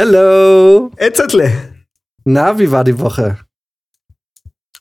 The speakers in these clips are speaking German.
Hello. Etzetle. Na, wie war die Woche?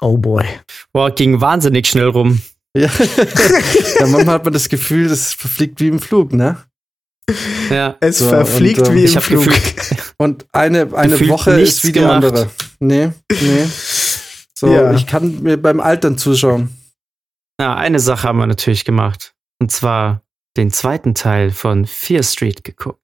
Oh boy. Boah, ging wahnsinnig schnell rum. Ja. ja, manchmal hat man das Gefühl, das verfliegt wie im Flug, ne? Ja. Es So, verfliegt und, ähm, wie im Flug. Und eine, eine Woche ist wie die gemacht. andere. Nee, nee. So, Ja. ich kann mir beim Altern zuschauen. ja, eine Sache haben wir natürlich gemacht. Und zwar den zweiten Teil von Fear Street geguckt.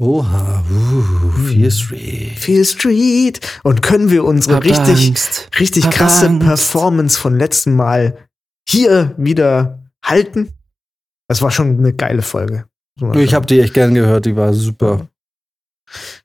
Oha, uh, Fear Street. Fear Street. Und können wir unsere Hab richtig, Angst. richtig Hab krasse Angst. Performance von letzten Mal hier wieder halten? Das war schon eine geile Folge. ich habe die echt gern gehört, die war super.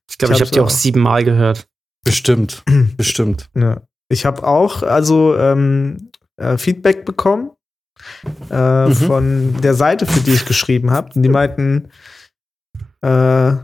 Ich glaube, Ich habe die auch auch. siebenmal gehört. Bestimmt, bestimmt. Ja. Ich habe auch also ähm, äh, Feedback bekommen äh, Mhm. von der Seite, für die ich geschrieben habe. Die meinten, äh,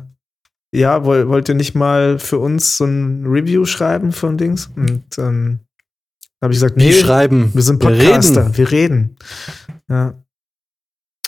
ja, woll, wollt ihr nicht mal für uns so ein Review schreiben von Dings? Und ähm, habe ich gesagt, nee, schreiben? wir sind Wir Podcaster, reden. wir reden. Ja.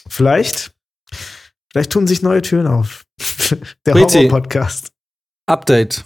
Vielleicht, vielleicht tun sich neue Türen auf. der. Horror-Podcast. Update.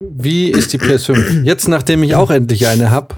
Wie ist die PS5? Jetzt, nachdem ich auch endlich eine habe,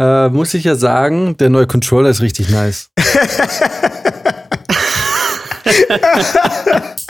äh, muss ich ja sagen, der neue Controller ist richtig nice.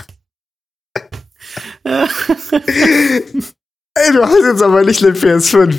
Ey, du hast jetzt aber nicht eine PS5.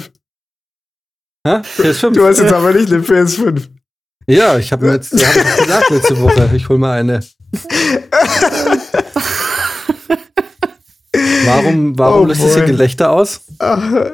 Hä? PS5? Du hast jetzt aber nicht eine PS5. ja, ich habe mir jetzt hab ich gesagt letzte Woche, ich hol mal eine. Warum, warum Oh löst das hier. Gelächter aus? Ah.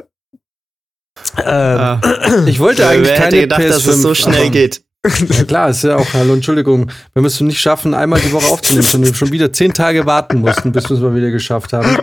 Ähm, Ah. Ich wollte eigentlich Wer keine hätte gedacht, PS5. dass es so schnell aber- geht? Ja klar, ist ja auch, hallo, Entschuldigung, wenn wir es nicht schaffen, einmal die Woche aufzunehmen, sondern schon wieder zehn Tage warten mussten, bis wir es mal wieder geschafft haben.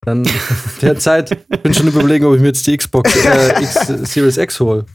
Dann derzeit bin ich schon überlegen, ob ich mir jetzt die Xbox äh, X Series X hole.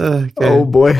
Oh boy.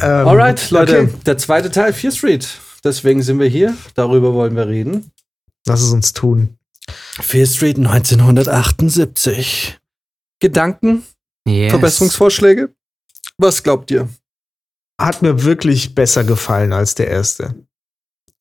Ähm, Alright, Leute, okay. der zweite Teil, Fear Street. Deswegen sind wir hier, darüber wollen wir reden. Lass es uns tun. Fear Street 1978. Gedanken, Yes. Verbesserungsvorschläge? Was glaubt ihr? Hat mir wirklich besser gefallen als der erste.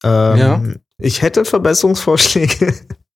Ähm, Ja. Ich hätte Verbesserungsvorschläge.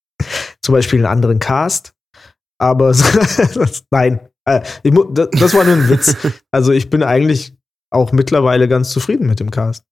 Zum Beispiel einen anderen Cast. Aber nein. Äh, ich mu- das, das war nur ein Witz. Also ich bin eigentlich auch mittlerweile ganz zufrieden mit dem Cast.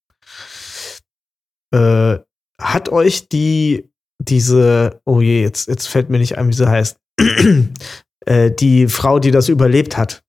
Äh, hat euch die diese, oh je, jetzt, jetzt fällt mir nicht ein, wie sie heißt, äh, die Frau, die das überlebt hat,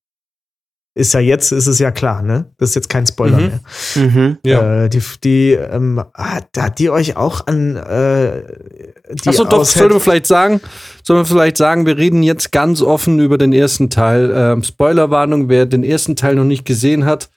ist ja jetzt, ist es ja klar, ne? Das ist jetzt kein Spoiler Mhm. mehr. Mhm. Äh, die, die, ähm, hat, hat die euch auch an äh, die Achso, doch, sollen wir vielleicht sagen, sollen wir vielleicht sagen, wir reden jetzt ganz offen über den ersten Teil. Ähm, Spoilerwarnung, wer den ersten Teil noch nicht gesehen hat,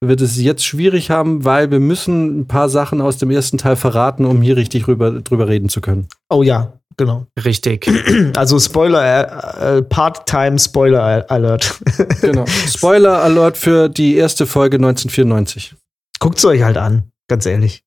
wird es jetzt schwierig haben, weil wir müssen ein paar Sachen aus dem ersten Teil verraten, um hier richtig rüber, drüber reden zu können. Oh ja, genau. Richtig. Also Spoiler, äh, äh, Part-Time Spoiler Alert. Genau. Spoiler Alert für die erste Folge 1994. Guckt es euch halt an, ganz ehrlich.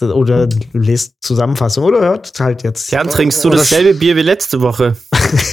Oder lest Zusammenfassung oder hört halt jetzt. Ja, trinkst du dasselbe Bier wie letzte Woche?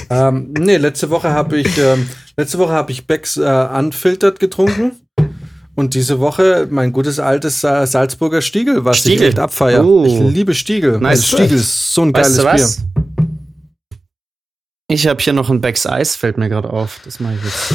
ähm, nee, letzte Woche habe ich, ähm, letzte Woche habe ich Becks äh, Unfiltered getrunken. Und diese Woche mein gutes altes Salzburger Stiegel, was Stiegel. ich echt abfeier. Oh. Ich liebe Stiegel. Nice. Also Stiegel ist so ein Weißt geiles? Bier. Ich habe hier noch ein Becks Eis, fällt mir gerade auf. Das mache ich jetzt.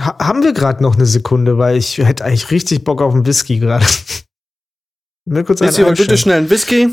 Ha haben wir gerade noch eine Sekunde, weil ich hätte eigentlich richtig Bock auf einen Whisky gerade. Mir kurz Jetzt hier bitte schnell einen Whisky.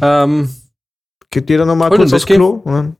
Ähm, Geht jeder noch mal Hol kurz aufs. Klo?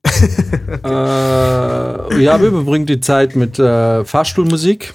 Äh, ja, wir überbringen die Zeit mit äh, Fahrstuhlmusik,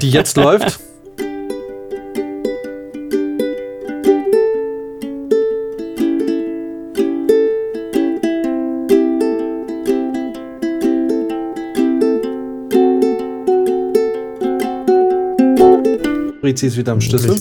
die jetzt läuft. Rizi ist wieder am Schlüssel.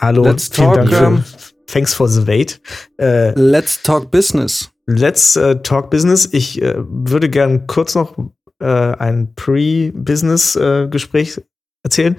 Hallo, Let's vielen talk, ähm, Thanks for the wait. Äh, Let's talk business. let's äh, talk business. Ich äh, würde gern kurz noch äh, ein Pre-Business-Gespräch erzählen,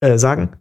äh, sagen,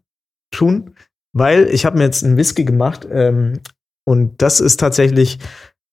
tun, weil ich habe mir jetzt einen Whisky gemacht ähm, und das ist tatsächlich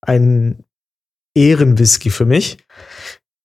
ein Ehrenwhisky für mich,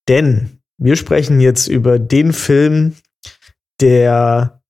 denn wir sprechen jetzt über den Film, der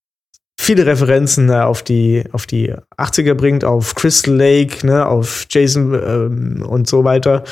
viele Referenzen äh, auf, die, auf die 80er bringt, auf Crystal Lake, ne, auf Jason ähm, und so weiter.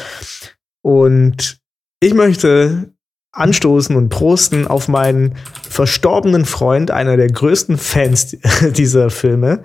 Und ich möchte anstoßen und prosten auf meinen verstorbenen Freund, einer der größten Fans dieser Filme,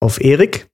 auf Erik,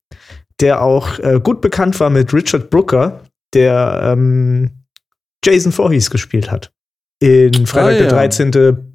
der auch äh, gut bekannt war mit Richard Brooker, der ähm, Jason Voorhees gespielt hat. In Freitag ah, ja. der 13.,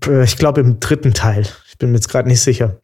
äh, ich glaube im dritten Teil. Ich bin mir jetzt gerade nicht sicher.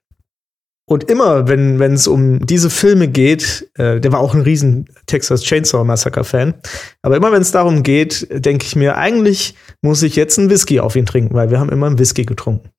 Und immer, wenn es um diese Filme geht, äh, der war auch ein riesen Texas Chainsaw Massacre Fan, aber immer wenn es darum geht, denke ich mir, eigentlich muss ich jetzt einen Whisky auf ihn trinken, weil wir haben immer einen Whisky getrunken.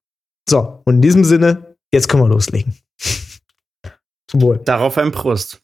So, und in diesem Sinne, jetzt können wir loslegen. Zum Wohl. Darauf ein Prost.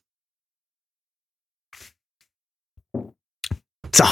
So.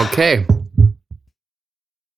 Okay.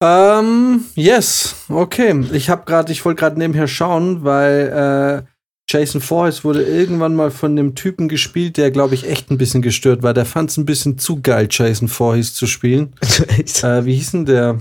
Ähm, yes, okay. Ich habe gerade, ich wollte gerade nebenher schauen, weil äh, Jason Voorhees wurde irgendwann mal von dem Typen gespielt, der, glaube ich, echt ein bisschen gestört war. Der fand es ein bisschen zu geil, Jason Voorhees zu spielen. äh, wie hieß denn der?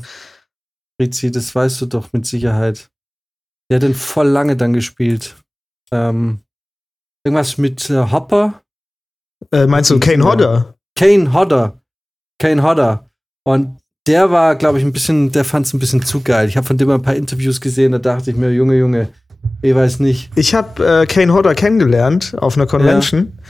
Rizzi, das weißt du doch mit Sicherheit. Der hat den voll lange dann gespielt. Ähm, irgendwas mit äh, Hopper? Äh, meinst du Kane Hodder? Kane Hodder. Kane Hodder. Und der war, glaube ich, ein bisschen, der fand es ein bisschen zu geil. Ich habe von dem ein paar Interviews gesehen, da dachte ich mir, Junge, Junge, ich weiß nicht. Ich habe äh, Kane Hodder kennengelernt auf einer Convention ja.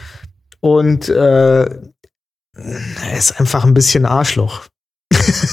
und äh, er ist einfach ein bisschen Arschloch.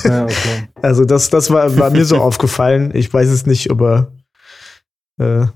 Ja, okay. also das, das war, war mir so aufgefallen. Ich weiß es nicht, ob er äh,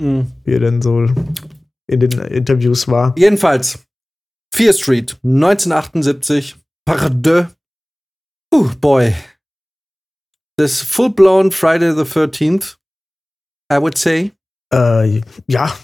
mhm. wie er denn so in den Interviews war. Jedenfalls, Fear Street, 1978, Pardeux, Oh boy. Das full-blown Friday the 13th, I would say. Äh, ja.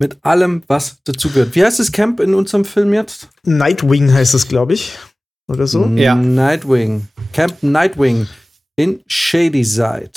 Mit allem, was dazugehört. Wie heißt das Camp in unserem Film jetzt? Nightwing heißt es, glaube ich. Oder so? Ja. Nightwing. Camp Nightwing in Shadyside.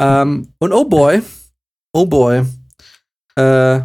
Ähm, und oh boy, oh boy. Äh,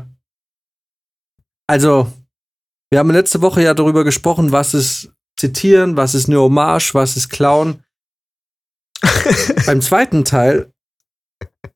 also, wir haben letzte Woche ja darüber gesprochen, was es zitieren, was ist eine Hommage, was ist Clown. Beim zweiten Teil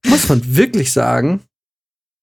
muss man wirklich sagen,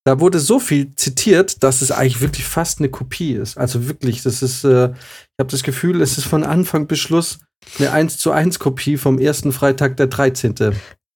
da wurde so viel zitiert, dass es eigentlich wirklich fast eine Kopie ist. Also wirklich, das ist, äh, ich habe das Gefühl, es ist von Anfang bis Schluss eine 1 zu 1 Kopie vom ersten Freitag der 13.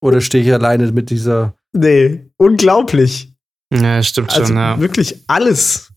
Oder stehe ich alleine mit dieser. Nee, unglaublich. Ja, stimmt also schon, ja. Wirklich alles.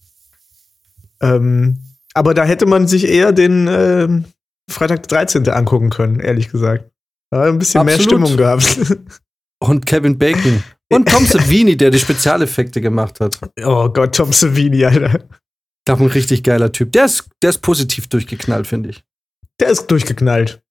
Ähm, aber da hätte man sich eher den äh, Freitag 13. angucken können, ehrlich gesagt. Da ein bisschen Absolut. mehr Stimmung gehabt. Und Kevin Bacon. Und Tom Savini, der die Spezialeffekte gemacht hat. Oh Gott, Tom Savini, Alter. Ich glaube, ein richtig geiler Typ. Der ist, der ist positiv durchgeknallt, finde ich. Der ist durchgeknallt.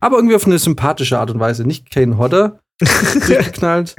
Aber irgendwie auf eine sympathische Art und Weise. Nicht Kane Hodder durchgeknallt,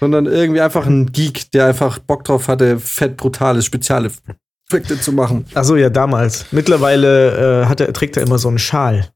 sondern irgendwie einfach ein Geek, der einfach Bock drauf hatte, fett brutales Spezialeffekte Effekte zu machen. Achso, ja, damals. Mittlerweile äh, hat er, trägt er immer so einen Schal.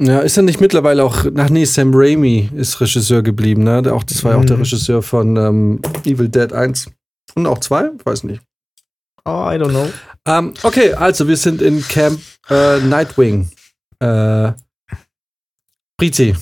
Ja, ist er nicht mittlerweile auch, ach nee, Sam Raimi ist Regisseur geblieben, ne? Auch, das war ja auch der mhm. Regisseur von ähm, Evil Dead 1 und auch 2, weiß nicht. Oh, I don't know. Um, ähm, okay, also wir sind in Camp äh, Nightwing. Äh, Priti.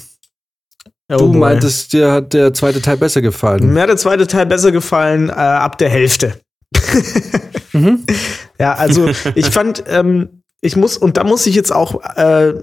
Oh du boy. meintest, dir hat der zweite Teil besser gefallen. Mir hat der zweite Teil besser gefallen äh, ab der Hälfte. mhm. Ja, also ich fand, ähm, ich muss, und da muss ich jetzt auch äh,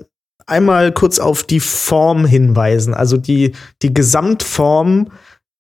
einmal kurz auf die Form hinweisen, also die, die Gesamtform,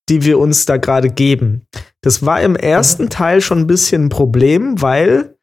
die wir uns da gerade geben. Das war im ersten mhm. Teil schon ein bisschen ein Problem, weil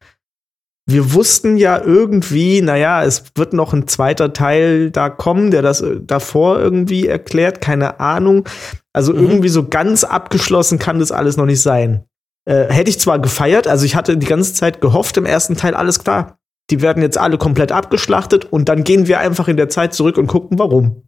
wir wussten ja irgendwie, naja, es wird noch ein zweiter Teil da kommen, der das äh, davor irgendwie erklärt, keine Ahnung. Also mhm. irgendwie so ganz abgeschlossen kann das alles noch nicht sein. Äh, hätte ich zwar gefeiert, also ich hatte die ganze Zeit gehofft im ersten Teil, alles klar. Die werden jetzt alle komplett abgeschlachtet und dann gehen wir einfach in der Zeit zurück und gucken, warum.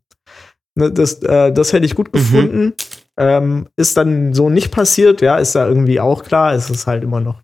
Ne, das, äh, das hätte ich gut mhm. gefunden. Mhm. Ähm, ist dann so nicht passiert, ja, ist da irgendwie auch klar. Es ist halt immer noch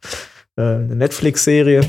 äh, eine Netflix-Serie.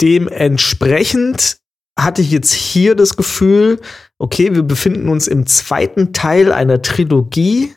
Dementsprechend hatte ich jetzt hier das Gefühl, okay, wir befinden uns im zweiten Teil einer Trilogie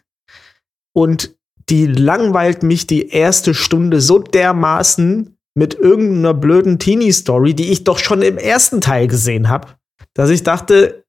und die langweilt mich die erste Stunde so dermaßen mit irgendeiner blöden Teenie-Story, die ich doch schon im ersten Teil gesehen habe, dass ich dachte,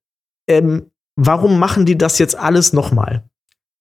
ähm, warum machen die das jetzt alles nochmal?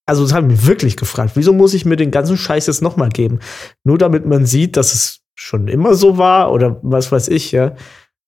also das habe ich mich wirklich gefragt, wieso muss ich mir den ganzen Scheiß jetzt nochmal geben? Nur damit man sieht, dass es schon immer so war oder was weiß ich, ja.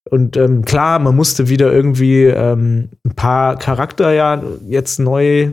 Und ähm, klar, man musste wieder irgendwie ähm, ein paar Charakter ja jetzt neu,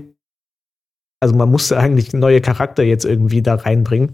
also man musste eigentlich neue Charakter jetzt irgendwie da reinbringen.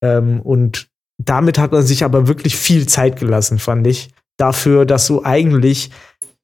Ähm, und damit hat man sich aber wirklich viel Zeit gelassen, fand ich. Dafür, dass du eigentlich,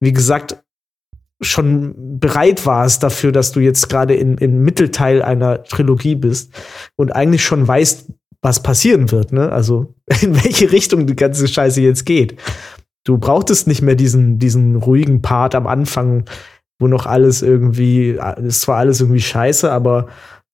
wie gesagt, schon bereit warst dafür, dass du jetzt gerade im Mittelteil einer Trilogie bist und eigentlich schon weißt, was passieren wird, ne? Also in welche Richtung die ganze Scheiße jetzt geht. Du brauchtest nicht mehr diesen, diesen ruhigen Part am Anfang, wo noch alles irgendwie, ist zwar alles irgendwie scheiße, aber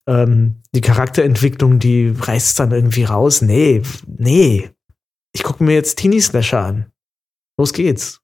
ähm, die Charakterentwicklung, die reißt dann irgendwie raus. Nee, nee. Ich gucke mir jetzt Teenie Slasher an. Los geht's.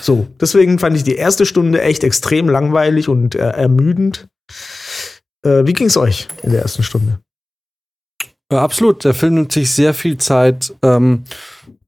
So, deswegen fand ich die erste Stunde echt extrem langweilig und äh, ermüdend. Äh, wie ging's euch in der ersten Stunde? Ja, absolut. Der Film nimmt sich sehr viel Zeit, ähm,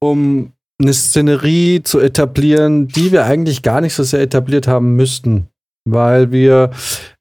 um eine Szenerie zu etablieren, die wir eigentlich gar nicht so sehr etabliert haben müssten, weil wir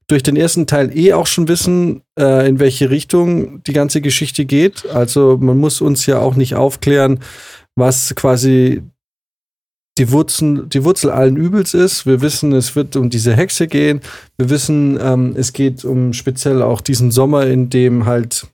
durch den ersten Teil eh auch schon wissen, äh, in welche Richtung die ganze Geschichte geht. Also man muss uns ja auch nicht aufklären, was quasi die Wurzel, die Wurzel allen Übels ist. Wir wissen, es wird um diese Hexe gehen. Wir wissen, ähm, es geht um speziell auch diesen Sommer, in dem halt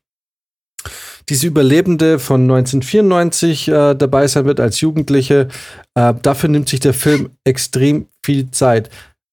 diese Überlebende von 1994 äh, dabei sein wird als Jugendliche. Äh, dafür nimmt sich der Film extrem viel Zeit.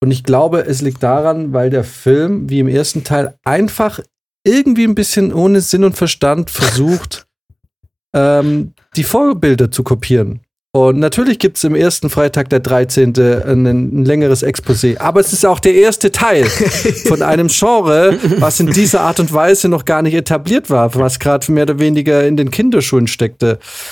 Und ich glaube, es liegt daran, weil der Film, wie im ersten Teil, einfach irgendwie ein bisschen ohne Sinn und Verstand versucht, ähm, die Vorbilder zu kopieren. Und natürlich gibt es im ersten Freitag der 13. Ein, ein, längeres Exposé. Aber es ist auch der erste Teil von einem Genre, was in dieser Art und Weise noch gar nicht etabliert war, was gerade mehr oder weniger in den Kinderschuhen steckte.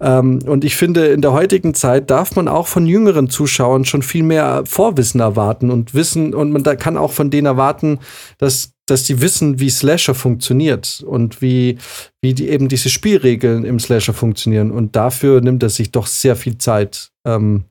Ähm, und ich finde, in der heutigen Zeit darf man auch von jüngeren Zuschauern schon viel mehr Vorwissen erwarten und wissen, und man kann auch von denen erwarten, dass dass die wissen, wie Slasher funktioniert und wie, wie die eben diese Spielregeln im Slasher funktionieren. Und dafür nimmt er sich doch sehr viel Zeit. Ähm,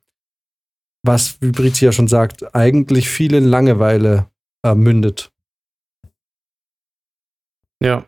was, wie Brizi ja schon sagt, eigentlich viel in Langeweile äh, mündet. Ja.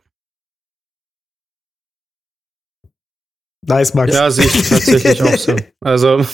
Nice, Max. Ja, sehe ich tatsächlich auch so. Also,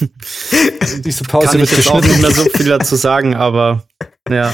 diese Pause kann ich jetzt auch nicht mehr so viel dazu sagen, aber ja.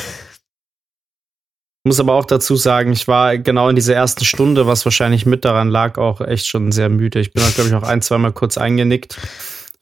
Muss aber auch dazu sagen, ich war genau in dieser ersten Stunde, was wahrscheinlich mit daran lag, auch echt schon sehr müde. Ich bin, glaube ich, auch ein, zweimal kurz eingenickt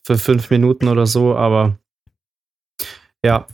für fünf Minuten oder so, aber ja,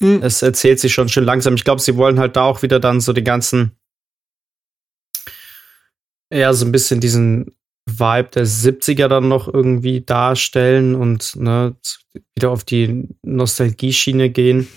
mhm. es erzählt sich schon schön langsam. Ich glaube, sie wollen halt da auch wieder dann so die ganzen, ja, so ein bisschen diesen Vibe der 70er dann noch irgendwie darstellen und ne, wieder auf die Nostalgie-Schiene gehen.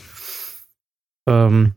Ähm,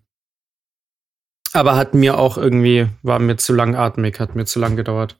aber hat mir auch irgendwie, war mir zu langatmig, hat mir zu lang gedauert.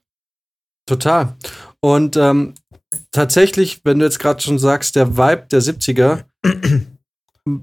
Total. Und ähm, tatsächlich, wenn du jetzt gerade schon sagst, der Vibe der 70er,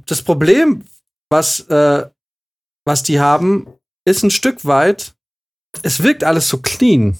das Problem, was, äh, was die haben, ist ein Stück weit, es wirkt alles so clean.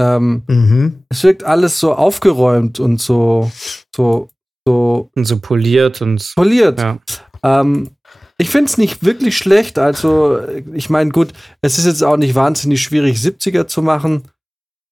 Ähm, mhm. Es wirkt alles so aufgeräumt und so, so, so. Und so poliert und. Poliert. Ja. Ähm, ich finde es nicht wirklich schlecht. Also, ich meine, gut, es ist jetzt auch nicht wahnsinnig schwierig, 70er zu machen.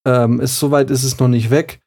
Ähm, ist, soweit ist es noch nicht weg.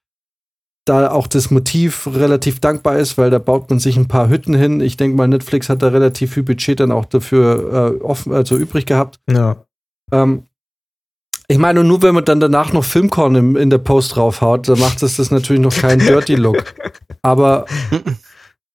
Da auch das Motiv relativ dankbar ist, weil da baut man sich ein paar Hütten hin. Ich denke mal, Netflix hat da relativ viel Budget dann auch dafür äh, offen, also übrig gehabt. Ja. Ähm, ich meine, nur wenn man dann danach noch Filmkorn im, in der Post draufhaut, dann macht es das natürlich noch keinen Dirty Look. Aber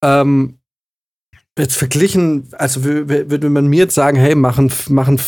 ähm, jetzt verglichen, also würde man mir jetzt sagen, hey, machen, machen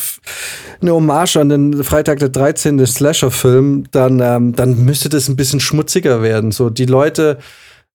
eine Hommage an den Freitag der 13. Slasher-Film, dann, ähm, dann müsste das ein bisschen schmutziger werden. So, die Leute,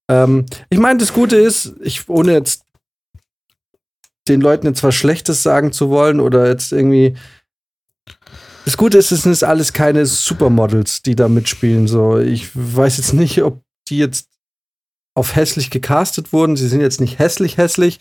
ähm, ich meine, das Gute ist, ich, ohne jetzt den Leuten jetzt was Schlechtes sagen zu wollen oder jetzt irgendwie. Das Gute ist, es sind alles keine Supermodels, die da mitspielen. So, ich weiß jetzt nicht, ob die jetzt auf hässlich gecastet wurden. Sie sind jetzt nicht hässlich hässlich,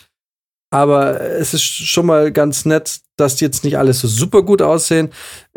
aber es ist schon mal ganz nett, dass die jetzt nicht alles so super gut aussehen.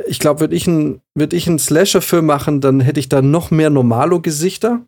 Ich glaube, würde ich einen würd einen Slasher-Film machen, dann hätte ich da noch mehr Normalo-Gesichter.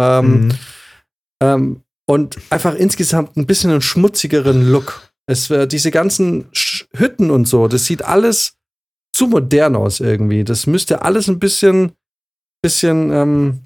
Ähm, mhm. ähm, und einfach insgesamt ein bisschen einen schmutzigeren Look. Es, äh, diese ganzen Sch Hütten und so, das sieht alles zu modern aus irgendwie. Das müsste alles ein bisschen, bisschen ähm,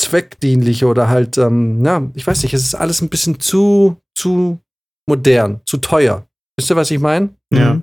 zweckdienlich oder halt, ähm, ja, ich weiß nicht, es ist alles ein bisschen zu, zu modern, zu teuer. Wisst ihr, was ich meine? Ja. Mhm.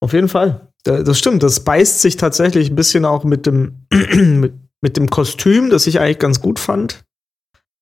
Auf jeden Fall. Das stimmt. Das beißt sich tatsächlich ein bisschen auch mit dem, mit, mit dem Kostüm, das ich eigentlich ganz gut fand.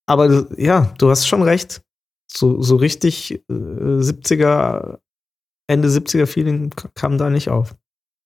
Aber ja, du hast schon recht. So, so richtig äh, 70er, Ende 70er Feeling kam da nicht auf.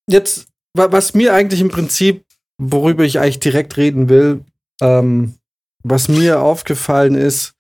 Jetzt, was mir eigentlich im Prinzip, worüber ich eigentlich direkt reden will, ähm, was mir aufgefallen ist,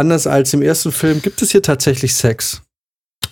anders als im ersten Film, gibt es hier tatsächlich Sex.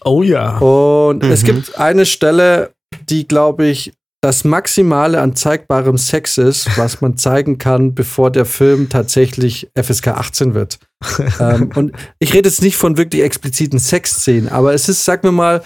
Oh ja. Und mhm. es gibt eine Stelle, die, glaube ich, das Maximale an zeigbarem Sex ist, was man zeigen kann, bevor der Film tatsächlich FSK 18 wird. ähm, und ich rede jetzt nicht von wirklich expliziten Sexszenen, aber es ist, sag mir mal,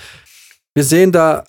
wir sehen da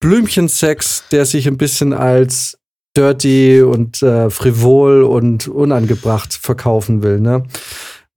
Blümchensex, der sich ein bisschen als dirty und äh, frivol und unangebracht verkaufen will, ne?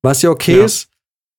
Was ja okay ja. ist.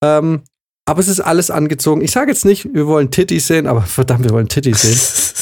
Ähm, aber es ist alles angezogen. Ich sage jetzt nicht, wir wollen Titties sehen, aber verdammt, wir wollen Titties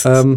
sehen. ähm,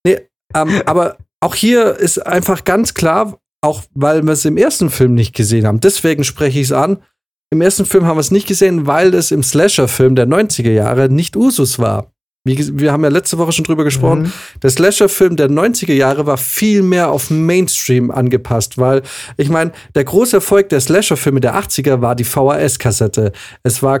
nee, ähm, aber auch hier ist einfach ganz klar, auch weil wir es im ersten Film nicht gesehen haben. Deswegen spreche ich es an. Im ersten Film haben wir es nicht gesehen, weil es im Slasher-Film der 90er Jahre nicht Usus war. Wie, wir haben ja letzte Woche schon drüber gesprochen. Mhm. Der Slasher-Film der 90er Jahre war viel mehr auf Mainstream angepasst, weil ich meine, der große Erfolg der Slasher-Filme der 80er war die VHS-Kassette. Es war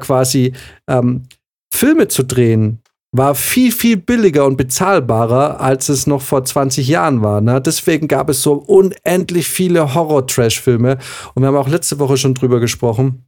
quasi ähm, Filme zu drehen, war viel, viel billiger und bezahlbarer, als es noch vor 20 Jahren war. Ne? Deswegen gab es so unendlich viele Horror-Trash-Filme. Und wir haben auch letzte Woche schon drüber gesprochen.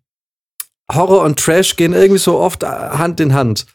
Horror und Trash gehen irgendwie so oft Hand in Hand.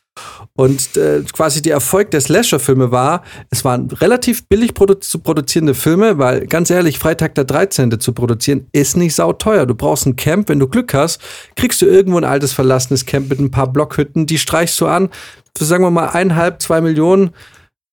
Und äh, quasi der Erfolg der Slasher-Filme war, es waren relativ billig produ zu produzierende Filme, weil ganz ehrlich, Freitag der 13. zu produzieren ist nicht sauteuer. Du brauchst ein Camp, wenn du Glück hast, kriegst du irgendwo ein altes verlassenes Camp mit ein paar Blockhütten, die streichst du an für sagen wir mal eineinhalb, zwei Millionen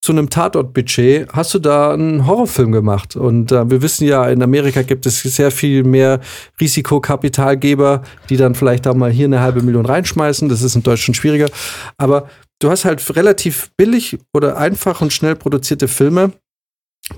zu einem Tatortbudget hast du da einen Horrorfilm gemacht. Und äh, wir wissen ja, in Amerika gibt es sehr viel mehr Risikokapitalgeber, die dann vielleicht da mal hier eine halbe Million reinschmeißen. Das ist in Deutschland schwieriger. Aber du hast halt relativ billig oder einfach und schnell produzierte Filme,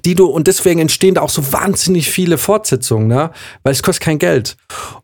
die du, und deswegen entstehen da auch so wahnsinnig viele Fortsetzungen, ne? weil es kostet kein Geld.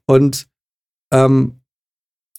Und ähm,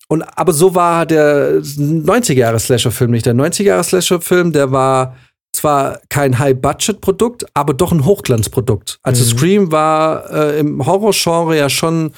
und aber so war der 90er-Jahre-Slasher-Film nicht. Der 90er-Jahre-Slasher-Film, der war zwar kein High-Budget-Produkt, aber doch ein Hochglanzprodukt. Also mhm. Scream war äh, im Horror-Genre ja schon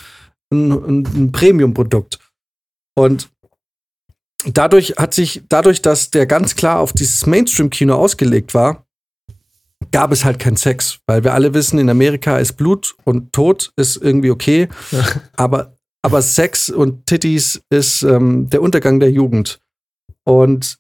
ein, ein, Premium-Produkt. Und dadurch hat sich, dadurch, dass der ganz klar auf dieses Mainstream-Kino ausgelegt war, gab es halt keinen Sex, weil wir alle wissen, in Amerika ist Blut und Tod ist irgendwie okay, aber, aber Sex und Titties ist ähm, der Untergang der Jugend. Und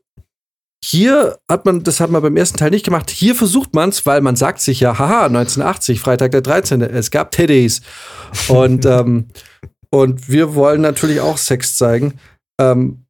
hier hat man, das hat man beim ersten Teil nicht gemacht. Hier versucht man es, weil man sagt sich ja, haha, 1980, Freitag der 13. Es gab Teddies. Und, ähm, und wir wollen natürlich auch Sex zeigen. Ähm,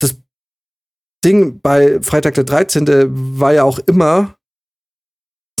das Ding bei Freitag der 13. war ja auch immer,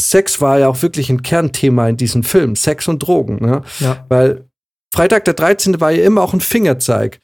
Sex war ja auch wirklich ein Kernthema in diesem Film. Sex und Drogen. Ne? Ja. Weil Freitag der 13. war ja immer auch ein Fingerzeig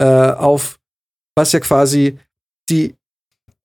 äh, auf, was ja quasi die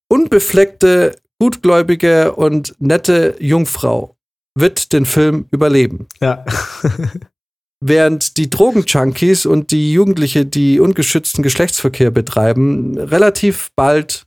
unbefleckte, gutgläubige und nette Jungfrau wird den Film überleben. Ja. Während die Drogenjunkies und die Jugendliche, die ungeschützten Geschlechtsverkehr betreiben, relativ bald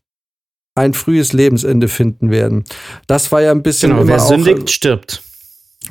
ein frühes Lebensende finden werden. Das war ja ein bisschen. Genau, wer sündigt, auch, stirbt.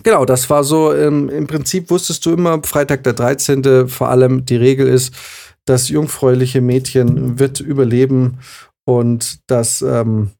Genau, das war so, ähm, im Prinzip wusstest du immer, Freitag der 13. vor allem die Regel ist, das jungfräuliche Mädchen wird überleben und das ähm,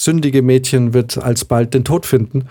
sündige Mädchen wird alsbald den Tod finden.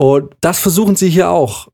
Und das versuchen sie hier auch.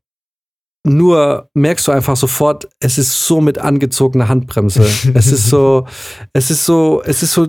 Nur merkst du einfach sofort, es ist so mit angezogener Handbremse. es ist so, es ist so, es ist so,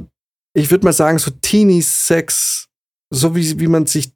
ich würde mal sagen, so Teenie-Sex, so wie, wie man sich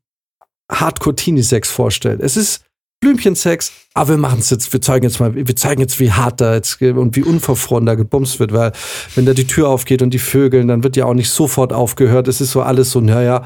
Hardcore-Teenie-Sex vorstellt. Es ist Blümchensex, aber wir machen es jetzt, wir zeigen jetzt mal, wir zeigen jetzt, wie hart da jetzt und wie unverfroren da gebumst wird, weil wenn da die Tür aufgeht und die Vögeln, dann wird ja auch nicht sofort aufgehört. Es ist so alles so, naja.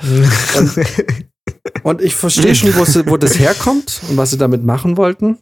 Und, und ich verstehe schon, wo, wo das herkommt und was sie damit machen wollten.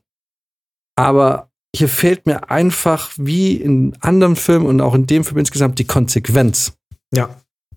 Aber hier fehlt mir einfach wie in anderen Filmen und auch in dem Film insgesamt die Konsequenz. Ja.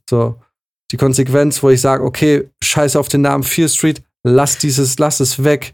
So, die Konsequenz, wo ich sage, okay, scheiß auf den Namen Fear Street, lass dieses, lass es weg.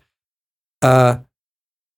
Äh,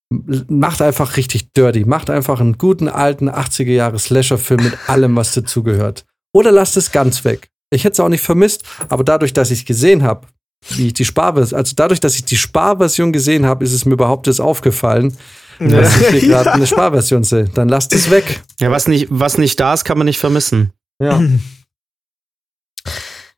macht einfach richtig dirty. Macht einfach einen guten alten 80er Jahre Slasher-Film mit allem, was dazugehört. Oder lasst es ganz weg. Ich hätte es auch nicht vermisst, aber dadurch, dass ich es gesehen habe, wie ich die Sparversion, also dadurch, dass ich die Sparversion gesehen habe, ist es mir überhaupt jetzt aufgefallen, Ja. dass ich hier gerade eine Sparversion sehe. Dann lasst es weg. Ja, was nicht, was nicht da ist, kann man nicht vermissen. Ja.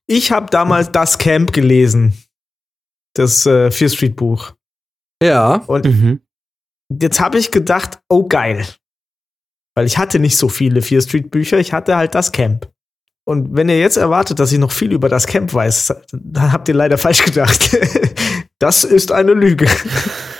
Ich habe damals das Camp gelesen. Das äh, Fear Street Buch. Ja. Und Mhm. jetzt habe ich gedacht, oh geil. Weil ich hatte nicht so viele Fear Street Bücher, ich hatte halt das Camp. Und wenn ihr jetzt erwartet, dass ich noch viel über das Camp weiß, dann habt ihr leider falsch gedacht. das ist eine Lüge.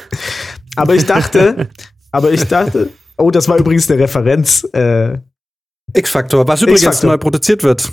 aber ich dachte, aber ich dachte, oh, das war übrigens eine Referenz. Äh, X-Factor, was übrigens neu produziert wird.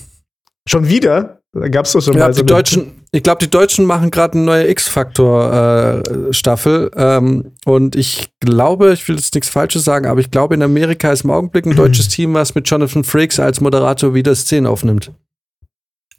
schon wieder? Da gab's doch schon Ja, mal so die Deutschen, ich glaube, die Deutschen machen gerade eine neue X-Factor-Staffel. ähm, und ich glaube, ich will jetzt nichts Falsches sagen, aber ich glaube, in Amerika ist im Augenblick ein deutsches Team, was mit Jonathan Frakes als Moderator wieder Szenen aufnimmt.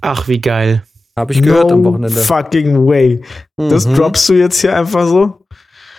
Ach, wie geil. Habe ich gehört no am Wochenende. Fucking way. Das Mhm. droppst du jetzt hier einfach so?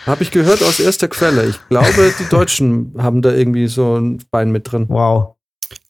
Habe ich gehört aus erster Quelle. Ich glaube, die Deutschen haben da irgendwie so ein Bein mit drin. Wow.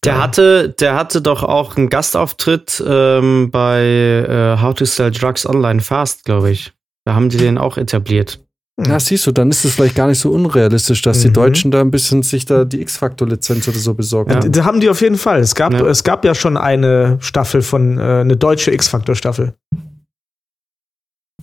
Der hatte, der hatte doch auch einen Gastauftritt ähm, bei äh, How to Sell Drugs Online Fast, glaube ich. Da haben die den auch etabliert. Na, siehst du, dann ist es vielleicht gar nicht so unrealistisch, dass die Mhm. Deutschen da ein bisschen sich da die X-Factor-Lizenz oder so besorgen. Ja. Da haben die auf jeden Fall. Es gab, Ja. es gab ja schon eine Staffel von, äh, eine deutsche X-Factor-Staffel.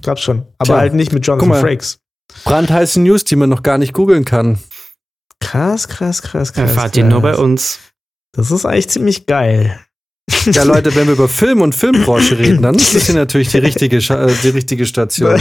Gab's schon. Aber Tja, halt nicht mit Jonathan guck mal. Frakes. Brandheiße News, die man noch gar nicht googeln kann. Krass, krass, krass, krass. Erfahrt ihr nur bei uns. Das ist eigentlich ziemlich geil. Ja, Leute, wenn wir über Film und Filmbranche reden, dann ist das hier natürlich die richtige, äh, die richtige Station.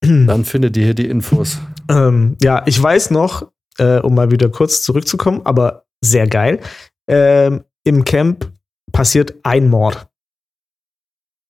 Dann findet ihr hier die Infos. ähm, ja, ich weiß noch, äh, um mal wieder kurz zurückzukommen, aber sehr geil. Ähm, Im Camp passiert ein Mord.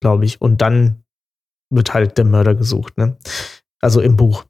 Glaube ich. Und dann wird halt der Mörder gesucht, ne? Also im Buch.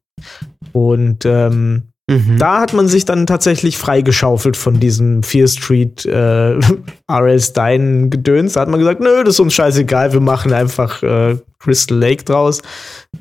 Und ähm, Mhm. Da hat man sich dann tatsächlich freigeschaufelt von diesem Fear Street äh, R.L. Stein Gedöns. Da hat man gesagt, nö, das ist uns scheißegal, wir machen einfach äh, Crystal Lake draus.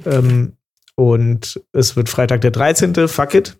Ähm, und es wird Freitag der 13. Fuck it.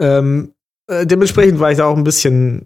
Ähm, äh, dementsprechend war ich da auch ein bisschen,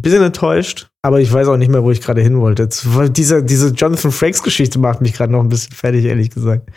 bisschen enttäuscht, aber ich weiß auch nicht mehr, wo ich gerade hin wollte. Jetzt, diese, diese Jonathan Frakes Geschichte macht mich gerade noch ein bisschen fertig, ehrlich gesagt.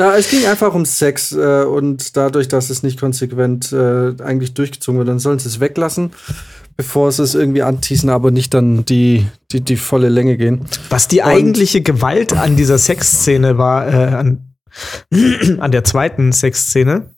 Ja, es ging einfach um Sex äh, und dadurch, dass es nicht konsequent äh, eigentlich durchgezogen wird, dann sollen sie es weglassen, bevor sie es irgendwie anteasen, aber nicht dann die, die, die volle Länge gehen. Was die Und- eigentliche Gewalt an dieser Sexszene war, äh, an, an der zweiten Sexszene,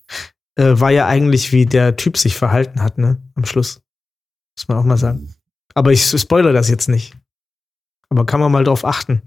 äh, war ja eigentlich, wie der Typ sich verhalten hat, ne? Am Schluss. Muss man auch mal sagen. Aber ich spoilere das jetzt nicht. Aber kann man mal drauf achten.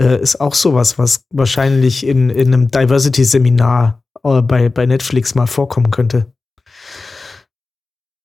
Äh, ist auch sowas, was wahrscheinlich in, in einem Diversity-Seminar äh, bei, bei Netflix mal vorkommen könnte.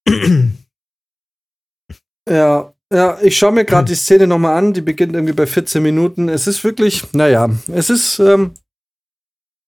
Ja, ja, ich schaue mir gerade die Szene nochmal an, die beginnt irgendwie bei 14 Minuten. Es ist wirklich, naja, es ist, ähm,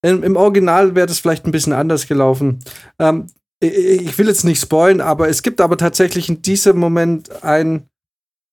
im, im Original wäre das vielleicht ein bisschen anders gelaufen. Ähm, ich, ich will jetzt nicht spoilen, aber es gibt aber tatsächlich in diesem Moment ein,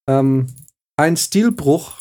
ähm, ein Stilbruch,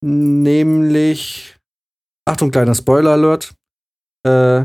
nämlich, Achtung, kleiner Spoiler-Alert, äh,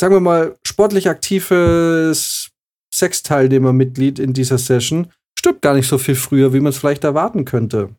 sagen wir mal, sportlich aktives Sexteilnehmermitglied in dieser Session stirbt gar nicht so viel früher, wie man es vielleicht erwarten könnte.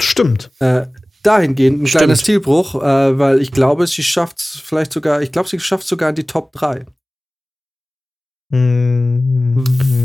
Stimmt. Äh, dahingehend ein Stimmt. kleiner Stilbruch, äh, weil ich glaube, sie schafft es vielleicht sogar, ich glaube, sie schafft sogar in die Top 3. Mm,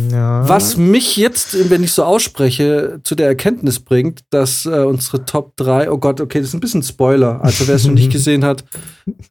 ja. Was mich jetzt, wenn ich so ausspreche, zu der Erkenntnis bringt, dass äh, unsere Top 3, oh Gott, okay, das ist ein bisschen Spoiler, also wer es noch nicht gesehen hat,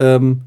ähm,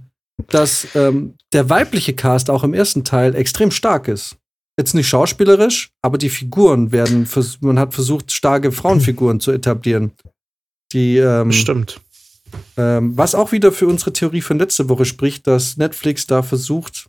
dass ähm, der weibliche Cast auch im ersten Teil extrem stark ist. Jetzt nicht schauspielerisch, aber die Figuren werden, man hat versucht, starke Frauenfiguren zu etablieren. Die, ähm, Stimmt. ähm, was auch wieder für unsere Theorie von letzte Woche spricht, dass Netflix da versucht,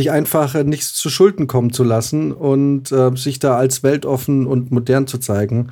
sich einfach äh, nichts zu Schulden kommen zu lassen und äh, sich da als weltoffen und modern zu zeigen.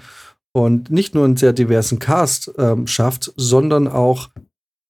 und nicht nur einen sehr diversen Cast ähm, schafft, sondern auch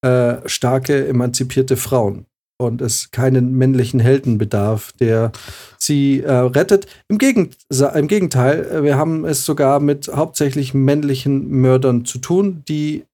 äh, starke, emanzipierte Frauen und es keinen männlichen Helden bedarf, der sie äh, rettet. Im, Gegend Im Gegenteil, äh, wir haben es sogar mit hauptsächlich männlichen Mördern zu tun, die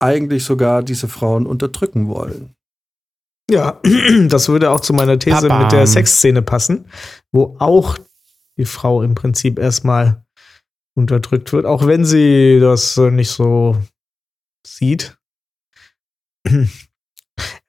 eigentlich sogar diese Frauen unterdrücken wollen. Ja, das würde auch zu meiner These Papa. mit der Sexszene passen, wo auch die Frau im Prinzip erstmal unterdrückt wird, auch wenn sie das nicht so sieht.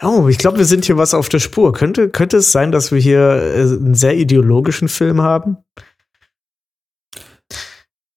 Oh, ich glaube, wir sind hier was auf der Spur. Könnte, könnte es sein, dass wir hier äh, einen sehr ideologischen Film haben?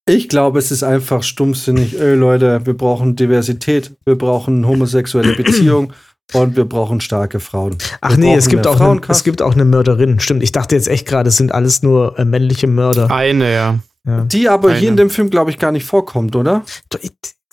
Ich glaube, es ist einfach stumpfsinnig. Ey, Leute, wir brauchen Diversität, wir brauchen homosexuelle Beziehungen und wir brauchen starke Frauen. Ach wir nee, es gibt, auch eine, es gibt auch eine Mörderin. Stimmt, ich dachte jetzt echt gerade, es sind alles nur äh, männliche Mörder. Eine, ja. ja. Die aber eine. hier in dem Film, glaube ich, gar nicht vorkommt, oder?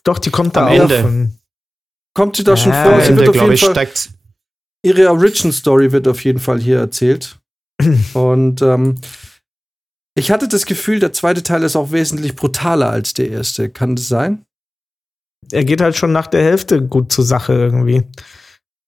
Doch, die kommt Am da Ende. auch von. Kommt sie da schon ja, vor? Sie wird auf jeden Fall, steckt. Ihre Origin Story wird auf jeden Fall hier erzählt. Und ähm, ich hatte das Gefühl, der zweite Teil ist auch wesentlich brutaler als der erste. Kann das sein? Er geht halt schon nach der Hälfte gut zur Sache irgendwie.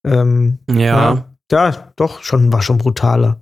Ähm, ja. ja. ja. doch, schon, war schon brutaler.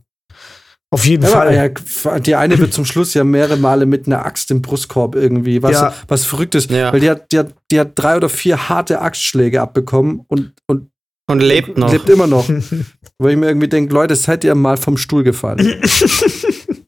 Auf jeden ja, Fall. Ja, die eine wird zum Schluss ja mehrere Male mit einer Axt im Brustkorb irgendwie, was, ja. was verrückt ist. Ja. Weil die hat, die, hat, die hat drei oder vier harte Axtschläge abbekommen und, und, und lebt noch. Lebt immer noch. Wo ich mir irgendwie denke, Leute, seid ihr mal vom Stuhl gefallen.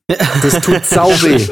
das tut sau weh.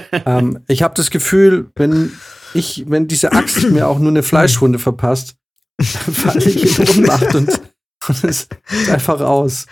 ähm, ich habe das Gefühl, wenn ich, wenn diese Axt mir auch nur eine Fleischwunde verpasst, falle ich in Ohnmacht und, und es ist einfach aus.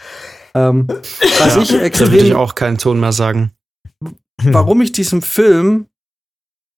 Ähm, was ja, ich extrem. Da würde ich auch keinen Ton mehr sagen. Warum ich diesen Film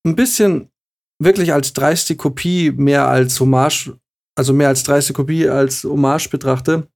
ein bisschen wirklich als dreiste Kopie mehr als Hommage, also mehr als dreiste Kopie als Hommage betrachte,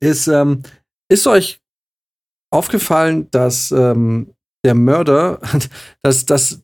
ist, ähm, ist euch aufgefallen, dass ähm, der Mörder, dass, dass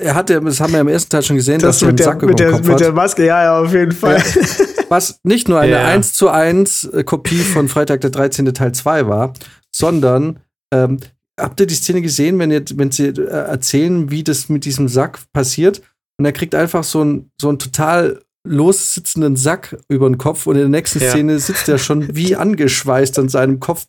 er hatte, das haben wir im ersten Teil schon gesehen, das dass er einen der, Sack über den Kopf mit hat. der Maske, ja, ja, auf jeden Fall. Ja. Was nicht nur eine ja. 1 zu 1 äh, Kopie von Freitag der 13. Teil 2 war, sondern ähm, habt ihr die Szene gesehen, wenn, ihr, wenn sie äh, erzählen, wie das mit diesem Sack passiert? Und er kriegt einfach so einen so einen total lossitzenden Sack über den Kopf und in der nächsten ja. Szene sitzt er schon wie angeschweißt an seinem Kopf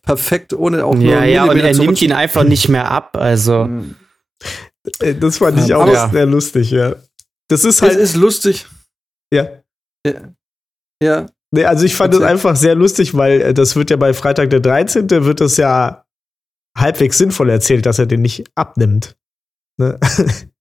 perfekt, ohne auch nur Ja, ja, und er nimmt ihn einfach nicht mehr ab, also. Äh, das fand ich auch ja. sehr lustig, ja. Das ist halt. Es ist lustig. Ja. Ja. ja. Nee, also ich fand es einfach sehr lustig, weil äh, das wird ja bei Freitag der 13. wird das ja halbwegs sinnvoll erzählt, dass er den nicht abnimmt. Ne?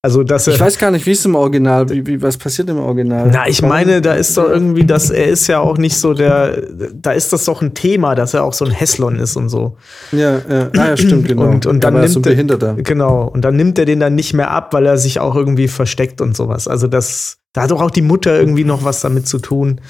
Also, dass ich weiß gar nicht, wie ist im Original, wie, wie, was passiert im Original? Na, ich meine, da ist doch irgendwie, dass er ist ja auch nicht so der, da ist das doch ein Thema, dass er auch so ein Hässlon ist und so. Ja, ja, ah, ja stimmt, genau. Und, und dann nimmt so er, genau, und dann nimmt er den dann nicht mehr ab, weil er sich auch irgendwie versteckt und sowas. Also das, da hat doch auch die Mutter irgendwie noch was damit zu tun.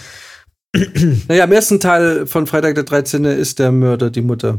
Naja, im ersten Teil von Freitag der 13. ist der Mörder die Mutter.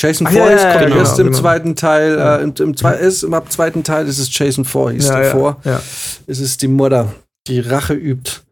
Jason ah, Voorhees ja, ja, kommt genau, erst im genau. zweiten Teil, äh, im, im, zwei, ist, im ab zweiten Teil ist es Jason Voorhees ja, davor. Ja, Es ist die Mutter, die Rache übt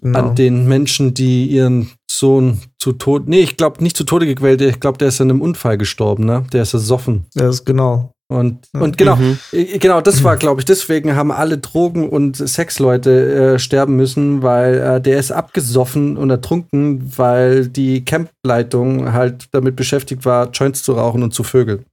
genau. an den Menschen, die ihren Sohn zu Tode, nee, ich glaube nicht zu Tode gequält, ich glaube, der ist in einem Unfall gestorben, ne? Der ist ersoffen. Ja, ist genau. Und, und genau, mhm. genau, das war, glaube ich, deswegen haben alle Drogen- und Sexleute äh, sterben müssen, weil äh, der ist abgesoffen und ertrunken, weil die Campleitung halt damit beschäftigt war, Joints zu rauchen und zu vögeln.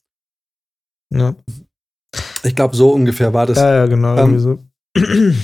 Ja. Ich glaube, so ungefähr war das. Ja, ja, genau. Ähm, so.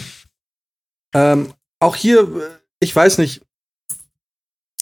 ähm, auch hier, ich weiß nicht,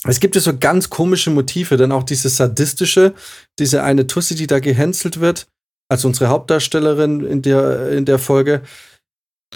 es gibt ja so ganz komische Motive, dann auch dieses sadistische, diese eine Tussi, die da gehänselt wird also unsere Hauptdarstellerin in der, in der Folge.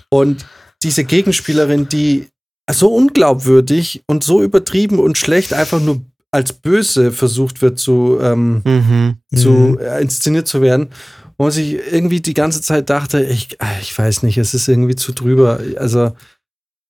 Und diese Gegenspielerin, die so unglaubwürdig und so übertrieben und schlecht einfach nur als böse versucht wird zu, ähm, mhm. zu mhm. Äh, inszeniert zu werden. Wo man sich irgendwie die ganze Zeit dachte, ich, ich weiß nicht, es ist irgendwie zu drüber. Also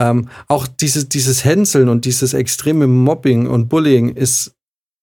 ähm, auch diese, dieses Hänseln und dieses extreme Mobbing und Bullying ist,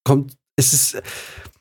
kommt, es ist,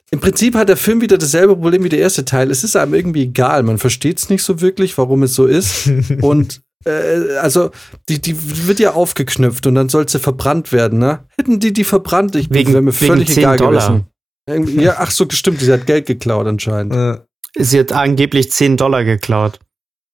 im Prinzip hat der Film wieder dasselbe Problem wie der erste Teil. Es ist einem irgendwie egal. Man versteht es nicht so wirklich, warum es so ist. und äh, also, die, die wird ja aufgeknüpft und dann soll sie verbrannt werden, ne? Hätten die die verbrannt, ich wegen, wäre mir völlig egal Dollar. gewesen. Ja, ach so, stimmt, sie hat Geld geklaut anscheinend. Äh. Sie hat angeblich 10 Dollar geklaut.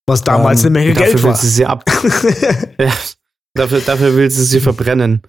Was damals Ähm, eine Menge dafür Geld will war. Sie sie ab ja, dafür, dafür will sie sie verbrennen.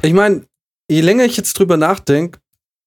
Ich meine, je länger ich jetzt drüber nachdenke,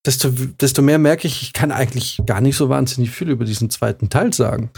desto, desto mehr merke ich, ich kann eigentlich gar nicht so wahnsinnig viel über diesen zweiten Teil sagen.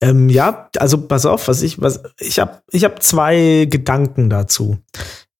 Ähm, ja, also pass auf, was ich, was ich habe, ich habe zwei Gedanken dazu.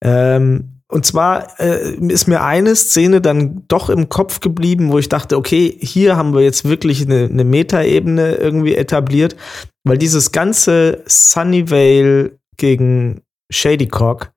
Ähm, und zwar äh, ist mir eine Szene dann doch im Kopf geblieben, wo ich dachte, okay, hier haben wir jetzt wirklich eine, eine Metaebene irgendwie etabliert, weil dieses ganze Sunnyvale gegen Shadycock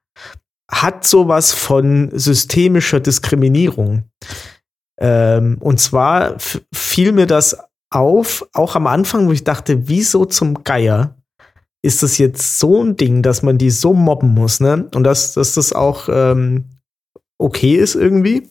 hat sowas von systemischer Diskriminierung. Ähm, und zwar fiel mir das auf, auch am Anfang, wo ich dachte, wieso zum Geier ist das jetzt so ein Ding, dass man die so mobben muss, ne? Und dass, dass das auch ähm, okay ist irgendwie.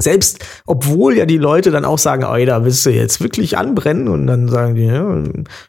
Selbst, obwohl ja die Leute dann auch sagen, ey, da willst du jetzt wirklich anbrennen und dann sagen die, ja,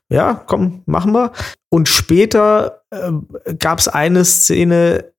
ja komm, machen wir. Und später äh, gab es eine Szene,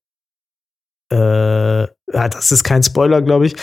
äh, ja, das ist kein Spoiler, glaube ich.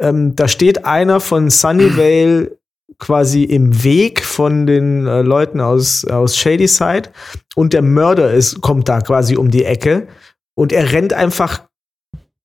Ähm, da steht einer von Sunnyvale quasi im Weg von den äh, Leuten aus, aus Shadyside und der Mörder ist, kommt da quasi um die Ecke und er rennt einfach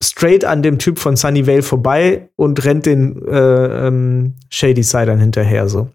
straight an dem Typ von Sunnyvale vorbei und rennt den äh, ähm, Shadysidern hinterher so.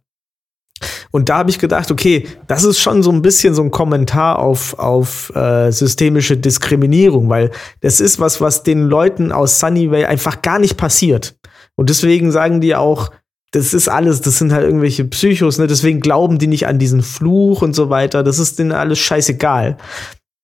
Und da habe ich gedacht, okay, das ist schon so ein bisschen so ein Kommentar auf, auf äh, systemische Diskriminierung, weil das ist was, was den Leuten aus Sunnyvale einfach gar nicht passiert. Und deswegen sagen die auch, das ist alles, das sind halt irgendwelche Psychos, ne? Deswegen glauben die nicht an diesen Fluch und so weiter. Das ist denen alles scheißegal.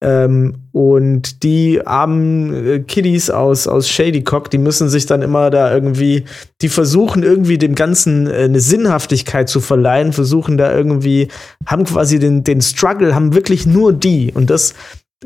Ähm, und die armen äh, Kiddies aus, aus Shadycock, die müssen sich dann immer da irgendwie, die versuchen irgendwie dem Ganzen äh, eine Sinnhaftigkeit zu verleihen, versuchen da irgendwie, haben quasi den, den Struggle, haben wirklich nur die. Und das,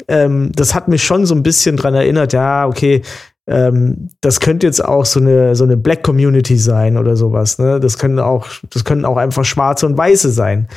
ähm, das hat mich schon so ein bisschen dran erinnert, ja, okay, ähm, das könnte jetzt auch so eine, so eine Black Community sein oder sowas, ne? Das können auch, das können auch einfach Schwarze und Weiße sein.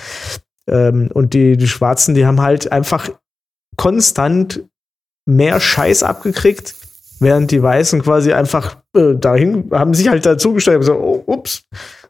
Ähm, und die, die Schwarzen, die haben halt einfach konstant mehr Scheiß abgekriegt, während die Weißen quasi einfach äh, dahin haben sich halt dazugestellt und so, oh, ups,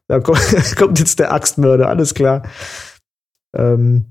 da kommt, kommt jetzt der Axtmörder, alles klar. Ähm,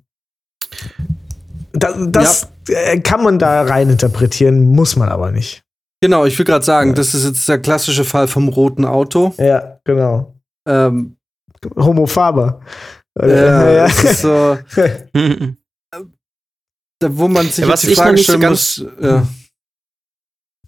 da, das äh, kann man da rein interpretieren, muss man aber nicht. Genau, ich will gerade sagen, das ist jetzt der klassische Fall vom roten Auto. Ja, genau. Ähm, Homofaber. ja, ja. das ist so, wo man sich Ja, was jetzt die ich noch Frage nicht so stellen ganz- muss. Ja.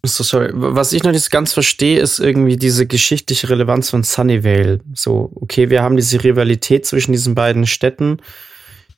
So, sorry. Was ich noch nicht so ganz verstehe, ist irgendwie diese geschichtliche Relevanz von Sunnyvale. So, okay, wir haben diese Rivalität zwischen diesen beiden Städten.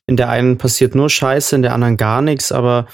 In der einen passiert nur Scheiße, in der anderen gar nichts, aber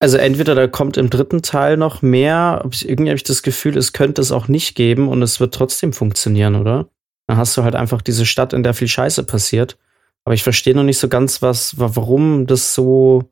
also entweder da kommt im dritten Teil noch mehr, irgendwie habe ich das Gefühl, es könnte es auch nicht geben und es wird trotzdem funktionieren, oder? Dann hast du halt einfach diese Stadt, in der viel Scheiße passiert. Aber ich verstehe noch nicht so ganz, was, wa- warum das so,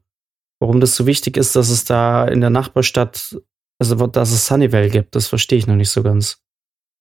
warum das so wichtig ist, dass es da in der Nachbarstadt also, dass es Sunnyvale gibt, das verstehe ich noch nicht so ganz.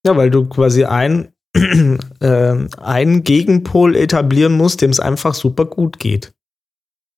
Ja, weil du quasi ein, ähm, einen Gegenpol etablieren musst, dem es einfach super gut geht.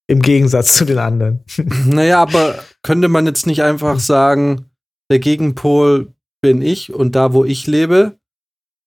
Im Gegensatz zu den anderen. Naja, aber könnte man jetzt nicht einfach sagen, der Gegenpol bin ich und da, wo ich lebe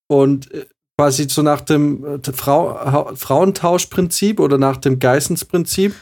und äh, quasi so nach dem äh, Frau, Ha- Frauentauschprinzip oder nach dem Geissens-Prinzip,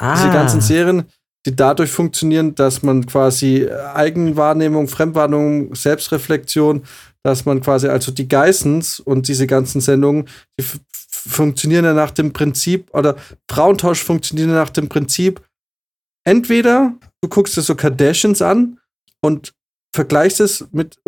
diese Ah. ganzen Serien, die dadurch funktionieren, dass man quasi Eigenwahrnehmung, Fremdwahrnehmung, Selbstreflexion, dass man quasi also die Geissens und diese ganzen Sendungen, die funktionieren ja nach dem Prinzip oder Frauentausch funktionieren nach dem Prinzip, entweder du guckst dir so Kardashians an und vergleichst es mit,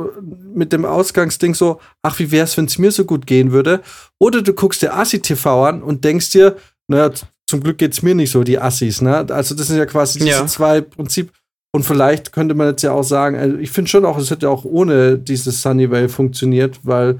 mit dem Ausgangsding so, ach, wie wär's, wenn es mir so gut gehen würde? Oder du guckst dir Assi-TV an und denkst dir, naja, zum Glück geht's mir nicht so, die Assis, ne? Also, das sind ja quasi diese Ja. zwei Prinzip. Und vielleicht könnte man jetzt ja auch sagen, also ich finde schon auch, es hätte auch ohne dieses Sunnyvale funktioniert, weil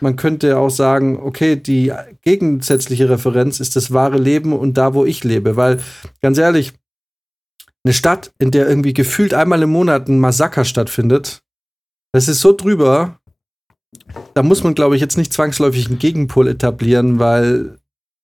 man könnte auch sagen, okay, die gegensätzliche Referenz ist das wahre Leben und da, wo ich lebe. Weil, ganz ehrlich, eine Stadt, in der irgendwie gefühlt einmal im Monat ein Massaker stattfindet, das ist so drüber, da muss man, glaube ich, jetzt nicht zwangsläufig einen Gegenpol etablieren, weil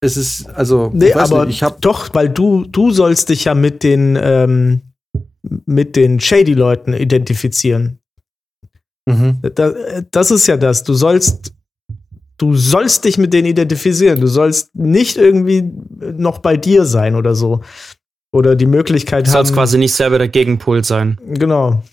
es ist, also, Nee, ich weiß aber nicht, ich habe doch, weil du, du sollst dich ja mit den, ähm, mit den Shady-Leuten identifizieren. Mhm. Da, das ist ja das. Du sollst, du sollst dich mit denen identifizieren. Du sollst nicht irgendwie noch bei dir sein oder so. Oder die Möglichkeit Du haben. sollst quasi nicht selber der Gegenpol sein. Genau.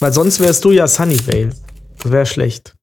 Weil sonst wärst du ja Sunnyvale. Das wäre schlecht.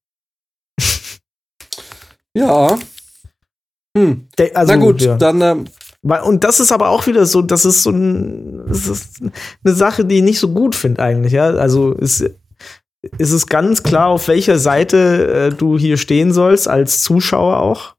Ja. Hm. Der- also, Na gut, ja. dann ähm, Und das ist aber auch wieder so, das ist so ein, das ist eine Sache, die ich nicht so gut finde eigentlich, ja. Also ist, ist es ganz klar, auf welcher Seite äh, du hier stehen sollst, als Zuschauer auch.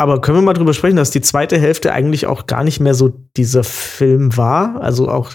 Aber können wir mal drüber sprechen, dass die zweite Hälfte eigentlich auch gar nicht mehr so dieser Film war? Also auch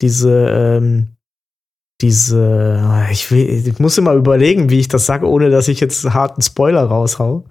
diese, ähm, diese, ich, will, ich muss immer überlegen, wie ich das sage, ohne dass ich jetzt harten Spoiler raushau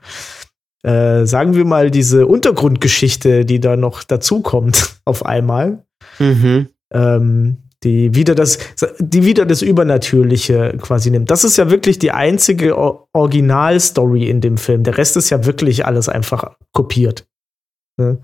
äh, sagen wir mal, diese Untergrundgeschichte, die da noch dazukommt auf einmal, Mhm. ähm, die wieder das, die wieder das Übernatürliche quasi nimmt. Das ist ja wirklich die einzige Originalstory in dem Film. Der Rest ist ja wirklich alles einfach kopiert. Ne?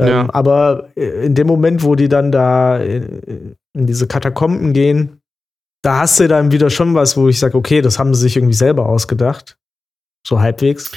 Ähm, Ja. Aber äh, in dem Moment, wo die dann da in, in diese Katakomben gehen, da hast du dann wieder schon was, wo ich sage, okay, das haben sie sich irgendwie selber ausgedacht. So halbwegs.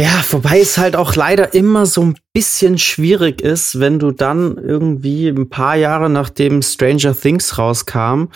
Ja, wobei es halt auch leider immer so ein bisschen schwierig ist, wenn du dann irgendwie ein paar Jahre nachdem Stranger Things rauskam,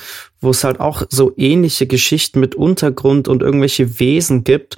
wo es halt auch so ähnliche Geschichten mit Untergrund und irgendwelche Wesen gibt,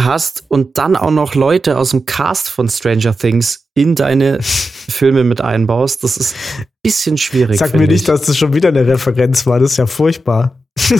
hast und dann auch noch Leute aus dem Cast von Stranger Things in deine Filme mit einbaust. Das ist ein bisschen schwierig. Sag mir nicht, ich. dass das schon wieder eine Referenz war. Das ist ja furchtbar.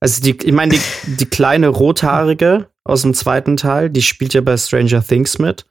Also die, ich meine, die, die kleine Rothaarige aus dem zweiten Teil, die spielt ja bei Stranger Things mit.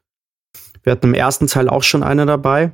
Wir hatten im ersten Teil auch schon eine dabei.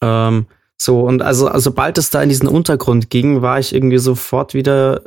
Ähm, so, und also, also sobald es da in diesen Untergrund ging, war ich irgendwie sofort wieder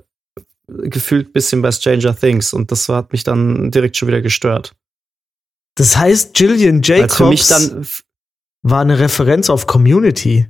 gefühlt ein bisschen bei Stranger Things und das hat mich dann direkt schon wieder gestört. Das heißt, Gillian Weil für mich Jacobs dann war eine Referenz auf Community.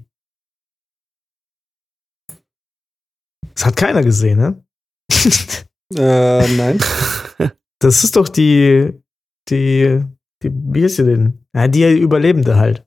Das hat keiner gesehen, ne? äh, nein. Das ist doch die, die, die, wie ist sie denn? Ja, die Überlebende halt.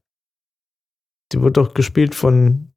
Die wird doch gespielt von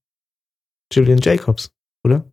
Gillian Jacobs, oder?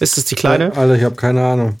ist es die kleine. Alter, ich habe keine Ahnung.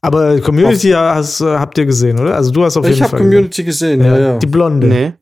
Aber Community hast, habt ihr gesehen, oder? Also du hast auf jeden Ich habe Fall Community gesehen, ja, ja. Die Blonde. Nee.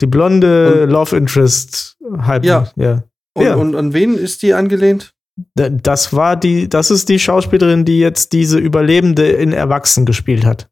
Die blonde Und- Love Interest halb. Ja. ja. Und, Ja. und an wen ist die angelehnt? Da- Das war die, das ist die Schauspielerin, die jetzt diese Überlebende in Erwachsen gespielt hat.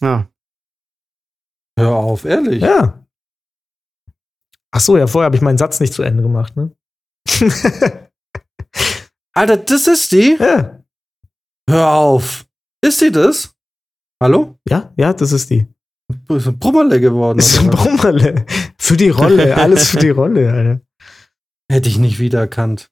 Ja. Hör auf, ehrlich. Ja. Ach so, ja, vorher habe ich meinen Satz nicht zu Ende gemacht, ne? Alter, das ist die? ja. Hör auf. Ist die das? Hallo? ja, ja, das ist die. Ist ein Brummerle geworden. Das ist ein? Brummerle. Für die Rolle, alles für die Rolle, Alter. Hätte ich nicht wiedererkannt.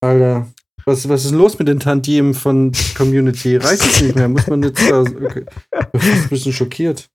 Alter. Was, was ist los mit den Tantiemen von Community? Reicht es nicht mehr? Muss man jetzt da. Okay. Ich bin ein bisschen schockiert.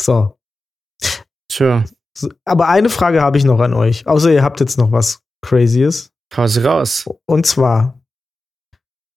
So. Tja, Aber eine Frage habe ich noch an euch. Außer ihr habt jetzt noch was Crazyes. hau sie raus. Und zwar,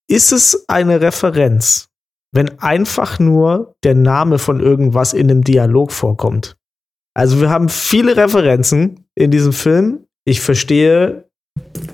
ist es eine Referenz, wenn einfach nur der Name von irgendwas in einem Dialog vorkommt? Also wir haben viele Referenzen in diesem Film. Ich verstehe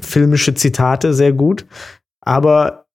filmische Zitate sehr gut, aber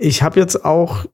ich habe jetzt auch,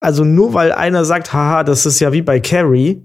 also nur weil einer sagt, haha, das ist ja wie bei Carrie,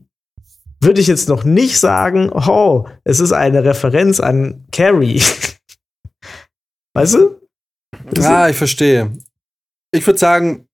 würde ich jetzt noch nicht sagen, oh, es ist eine Referenz an Carrie. weißt du? Ah, ich verstehe. Ich würde sagen,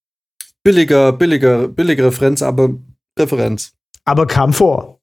billiger, billiger, billige Referenz, aber Referenz. aber kam vor.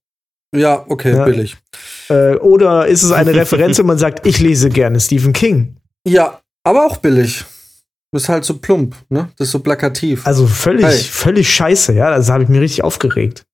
Ja, okay, Ja. billig. Äh, oder ist es eine Referenz, wenn man sagt, ich lese gerne Stephen King? Ja, aber auch billig. Ist halt so plump, ne? Das ist so plakativ. Also völlig, Hey. völlig scheiße, ja. Das habe ich mir richtig aufgeregt.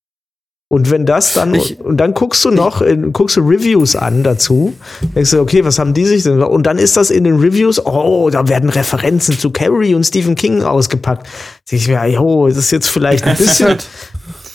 Und wenn das dann, Ich- und dann guckst du noch, in, guckst du Reviews an dazu, denkst du, okay, was haben die sich denn? Und dann ist das in den Reviews, oh, da werden Referenzen zu Carrie und Stephen King ausgepackt. Sag ich mir, jo, das ist jetzt vielleicht ein bisschen, halt,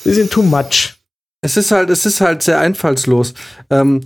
bisschen too much. Es ist halt, es ist halt sehr einfallslos. Ähm,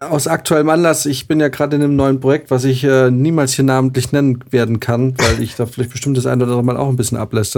aus aktuellem Anlass, ich bin ja gerade in einem neuen Projekt, was ich äh, niemals hier namentlich nennen werden kann, weil ich da vielleicht bestimmt das ein oder andere Mal auch ein bisschen ablässt.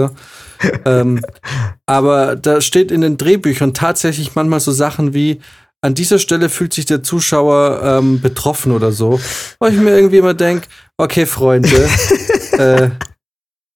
ähm, aber da steht in den Drehbüchern tatsächlich manchmal so Sachen wie, an dieser Stelle fühlt sich der Zuschauer ähm, betroffen oder so. Weil ich mir irgendwie immer denke, okay, Freunde, äh,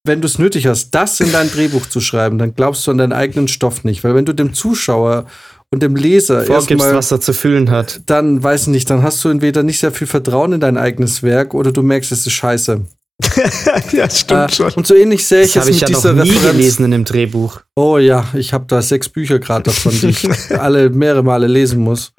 wenn du es nötig hast, das in dein Drehbuch zu schreiben, dann glaubst du an deinen eigenen Stoff nicht. Weil wenn du dem Zuschauer und dem Leser vorgibst, was er zu fühlen hat, dann weiß ich nicht, dann hast du entweder nicht sehr viel Vertrauen in dein eigenes Werk oder du merkst, es ist scheiße. ja, stimmt äh, schon. Und so ähnlich sehe ich das es mit ich ja dieser noch nie Referenz. gelesen in dem Drehbuch. Oh ja, ich habe da sechs Bücher gerade davon, die ich alle mehrere Male lesen muss.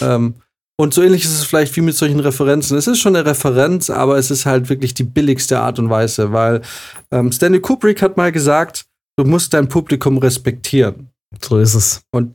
Ähm, und so ähnlich ist es vielleicht wie mit solchen Referenzen. Es ist schon eine Referenz, aber es ist halt wirklich die billigste Art und Weise, weil ähm, Stanley Kubrick hat mal gesagt, du musst dein Publikum respektieren. So ist es. Und,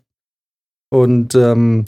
und ähm,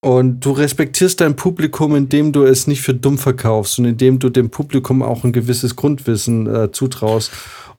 und du respektierst dein Publikum, indem du es nicht für dumm verkaufst und indem du dem Publikum auch ein gewisses Grundwissen äh, zutraust.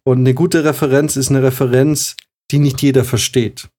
Und eine gute Referenz ist eine Referenz, die nicht jeder versteht.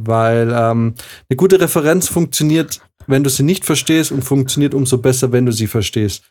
Weil ähm, eine gute Referenz funktioniert, wenn du sie nicht verstehst und funktioniert umso besser, wenn du sie verstehst.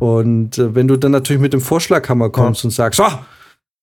Und äh, wenn du dann natürlich mit dem Vorschlaghammer kommst ja. und sagst, so,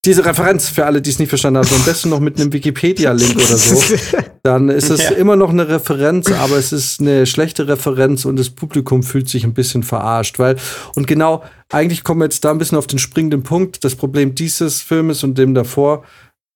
diese Referenz für alle, die es nicht verstanden haben, am besten noch mit einem Wikipedia-Link oder so, dann ist es ja. immer noch eine Referenz, aber es ist eine schlechte Referenz und das Publikum fühlt sich ein bisschen verarscht, weil und genau eigentlich kommen wir jetzt da ein bisschen auf den springenden Punkt. Das Problem dieses Filmes und dem davor.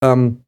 Ähm,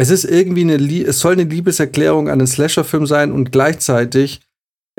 es ist irgendwie eine, es soll eine Liebeserklärung an den Slasher-Film sein und gleichzeitig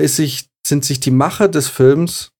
sich, sind sich die Macher des Films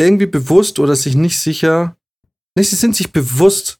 irgendwie bewusst oder sich nicht sicher, nicht, sie sind sich bewusst,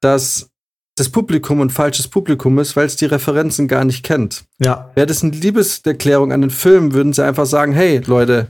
dass das Publikum ein falsches Publikum ist, weil es die Referenzen gar nicht kennt. Ja. Wäre das eine Liebeserklärung an den Film, würden sie einfach sagen, hey, Leute,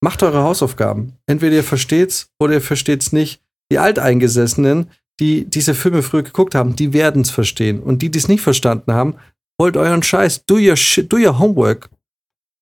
macht eure Hausaufgaben. Entweder ihr versteht's oder ihr versteht's nicht. Die Alteingesessenen, die diese Filme früher geguckt haben, die werden es verstehen. Und die, die es nicht verstanden haben, wollt euren Scheiß, do your shit, do your homework.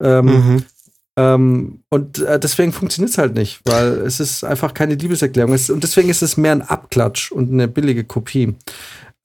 Ähm, mhm. Ähm, und äh, deswegen funktioniert es halt nicht, weil es ist einfach keine Liebeserklärung. Es, und deswegen ist es mehr ein Abklatsch und eine billige Kopie.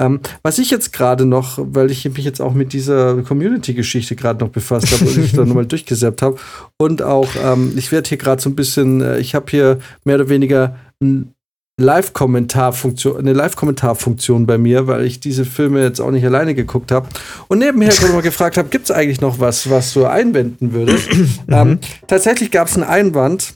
Ähm, was ich jetzt gerade noch, weil ich mich jetzt auch mit dieser Community-Geschichte gerade noch befasst habe und ich da nochmal durchgesäppt habe und auch, ähm, ich werde hier gerade so ein bisschen, äh, ich habe hier mehr oder weniger ein Live-Kommentar-Funktion, eine Live-Kommentar-Funktion bei mir, weil ich diese Filme jetzt auch nicht alleine geguckt habe. Und nebenher gerade mal gefragt habe, gibt es eigentlich noch was, was du einwenden würdest? Mhm. Ähm, tatsächlich gab es einen Einwand,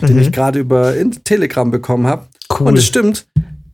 mhm. den ich gerade über Telegram bekommen habe. Cool. Und es stimmt,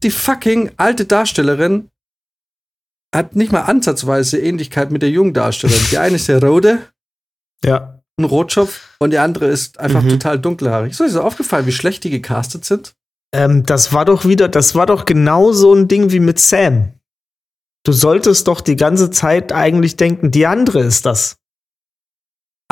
die fucking alte Darstellerin hat nicht mal ansatzweise Ähnlichkeit mit der jungen Darstellerin. Die eine ist der Rode. Ja. Ein Rotschopf und die andere ist einfach mhm. total dunkelhaarig. So ist es aufgefallen, wie schlecht die gecastet sind? Ähm, das war doch wieder, das war doch genau so ein Ding wie mit Sam. Du solltest doch die ganze Zeit eigentlich denken, die andere ist das.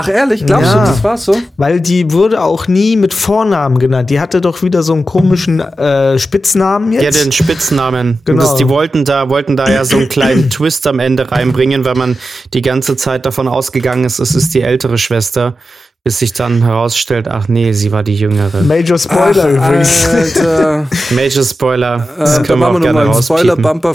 Ach ehrlich, glaubst ja, du, das war so? Weil die wurde auch nie mit Vornamen genannt. Die hatte doch wieder so einen komischen äh, Spitznamen jetzt. Ja, den Spitznamen. Genau. Das, die wollten da, wollten da ja so einen kleinen Twist am Ende reinbringen, weil man die ganze Zeit davon ausgegangen ist, es ist die ältere Schwester bis sich dann herausstellt, ach nee, sie war die Jüngere. Major Spoiler ach, übrigens. Alter. Major Spoiler. Das äh, können da machen wir nochmal einen Spoiler-Bumper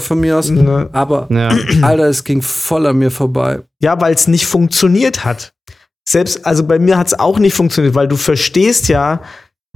von mir aus. Ja. Aber, ja. Alter, es ging voll an mir vorbei. Ja, weil es nicht funktioniert hat. Selbst, also bei mir hat es auch nicht funktioniert, weil du verstehst ja,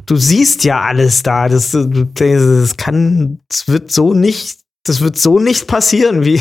du siehst ja alles da. Das, das kann, das wird so nicht, das wird so nicht passieren, wie,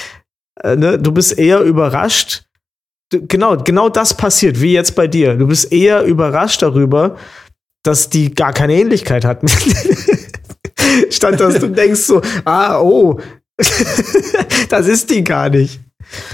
äh, ne? du bist eher überrascht genau, genau das passiert, wie jetzt bei dir. Du bist eher überrascht darüber, dass die gar keine Ähnlichkeit hatten. Statt dass du denkst so, ah, oh, das ist die gar nicht.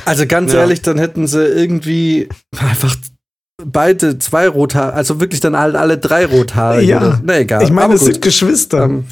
Also ganz ja. ehrlich, dann hätten sie irgendwie einfach beide zwei Rothaare, also wirklich dann alle, alle drei Rothaare. Ja, na egal. Ich meine, es sind Geschwister. Ähm,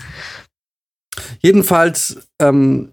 jedenfalls, ähm,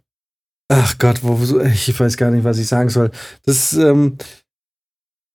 ach Gott, wo, ich weiß gar nicht, was ich sagen soll. Das, ähm,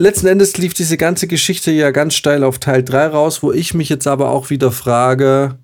letzten Endes lief diese ganze Geschichte ja ganz steil auf Teil 3 raus, wo ich mich jetzt aber auch wieder frage,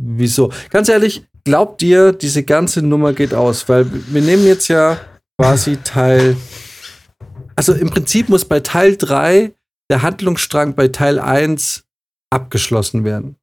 wieso? Ganz ehrlich, glaubt ihr, diese ganze Nummer geht aus? Weil wir nehmen jetzt ja quasi Teil. Also im Prinzip muss bei Teil 3 der Handlungsstrang bei Teil 1 abgeschlossen werden.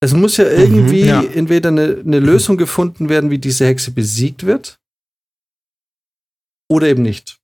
Es muss ja mhm, irgendwie mhm, ja. entweder eine, eine Lösung gefunden werden, wie diese Hexe besiegt wird, oder eben nicht.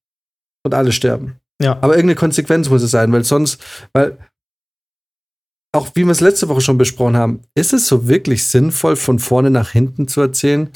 Und alle sterben. Ja. Aber irgendeine Konsequenz muss es sein, weil sonst, weil auch wie wir es letzte Woche schon besprochen haben, ist es so wirklich sinnvoll, von vorne nach hinten zu erzählen?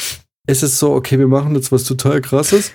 Ist es so, okay, wir machen jetzt was total krasses?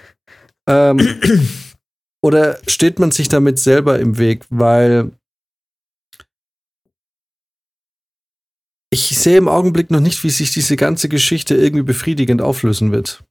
Ähm, oder steht man sich damit selber im Weg? Weil ich sehe im Augenblick noch nicht, wie sich diese ganze Geschichte irgendwie befriedigend auflösen wird.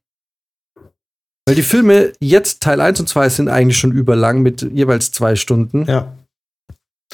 Weil die Filme jetzt Teil 1 und 2 sind eigentlich schon überlang mit jeweils zwei Stunden. Ja.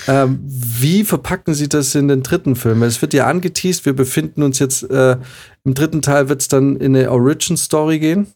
Ähm, wie verpacken sie das in den dritten Film? Es wird ja angeteased, wir befinden uns jetzt äh, im dritten Teil wird es dann in eine Origin Story gehen,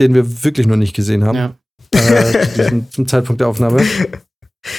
den wir wirklich noch nicht gesehen haben. Ja. Äh, diesem, zum Zeitpunkt der Aufnahme.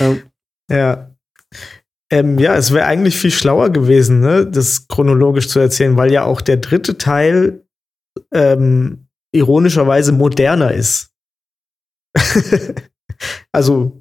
Ähm, Ja. Ähm, ja, es wäre eigentlich viel schlauer gewesen, ne, das chronologisch zu erzählen, weil ja auch der dritte Teil ähm, ironischerweise moderner ist. also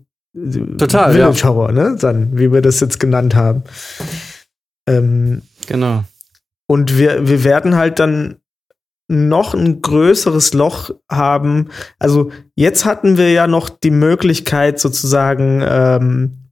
Total, Village ja. Horror, ne? Dann, wie wir das jetzt genannt haben. Ähm, Genau. und wir, wir werden halt dann noch ein größeres Loch haben. Also jetzt hatten wir ja noch die Möglichkeit sozusagen, ähm,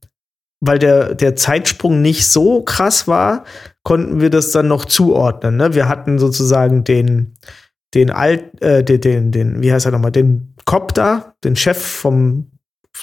weil der, der Zeitsprung nicht so krass war, konnten wir das dann noch zuordnen. Ne? Wir hatten sozusagen den, den Alt, äh, den, den, den, wie heißt er nochmal, den Cop da, den Chef vom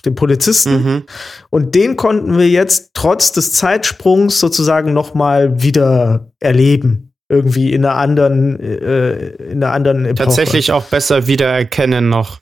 den Polizisten Mhm. und den konnten wir jetzt trotz des Zeitsprungs sozusagen noch mal wieder erleben. Irgendwie in einer anderen, äh, in einer anderen Epoche. Tatsächlich auch besser wiedererkennen noch.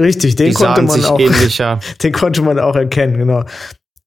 Richtig, den Die konnte man sich auch, ähnlicher. den konnte man auch erkennen, genau.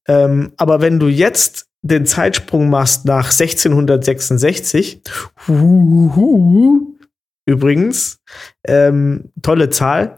Ähm, aber wenn du jetzt den Zeitsprung machst nach 1666, huhuhu, übrigens, ähm, tolle Zahl,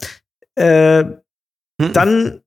äh, Hm. dann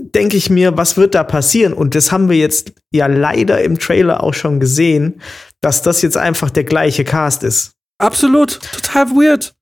denke ich mir, was wird da passieren? Und das haben wir jetzt ja leider im Trailer auch schon gesehen, dass das jetzt einfach der gleiche Cast ist. absolut, total weird.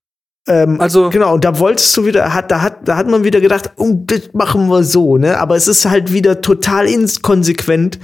Ähm, Also- genau, und da wolltest du wieder, hat, da hat, da hat man wieder gedacht, oh, das machen wir so, ne? Aber es ist halt wieder total inkonsequent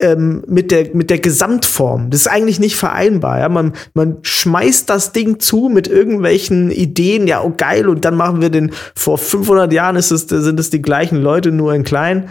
ähm, mit der mit der Gesamtform. Das ist eigentlich nicht vereinbar. Ja? Man man schmeißt das Ding zu mit irgendwelchen Ideen, ja, oh geil, und dann machen wir den. Vor 500 Jahren ist es, sind es die gleichen Leute nur in klein.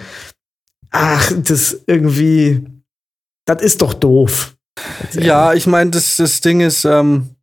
Ach, das irgendwie, das ist doch doof. Ja, ich meine, das, das Ding ist, ähm,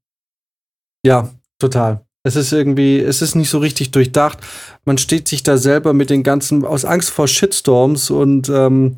ja, total. Es ist irgendwie, es ist nicht so richtig durchdacht. Man steht sich da selber mit den ganzen, aus Angst vor Shitstorms und ähm,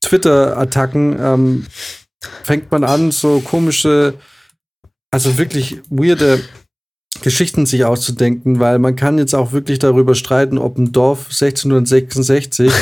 Twitter-Attacken, ähm, fängt man an, so komische, also wirklich weirde Geschichten sich auszudenken, weil man kann jetzt auch wirklich darüber streiten, ob ein Dorf 1666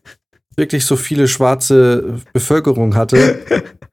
wirklich so viele schwarze Bevölkerung hatte.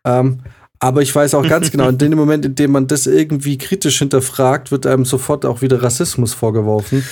ähm, aber ich weiß auch ganz genau, in dem Moment, in dem man das irgendwie kritisch hinterfragt, wird einem sofort auch wieder Rassismus vorgeworfen.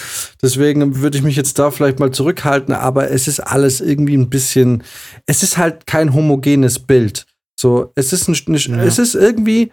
Deswegen würde ich mich jetzt da vielleicht mal zurückhalten, aber es ist alles irgendwie ein bisschen, es ist halt kein homogenes Bild. So, es ist, ein, eine, Ja. es ist irgendwie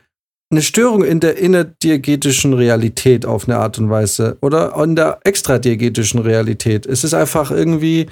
eine Störung in der innerdiagetischen Realität auf eine Art und Weise oder in der extradiagetischen Realität. Es ist einfach irgendwie,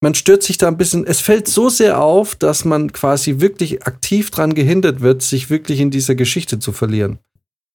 man stört sich da ein bisschen, es fällt so sehr auf, dass man quasi wirklich aktiv dran gehindert wird, sich wirklich in dieser Geschichte zu verlieren.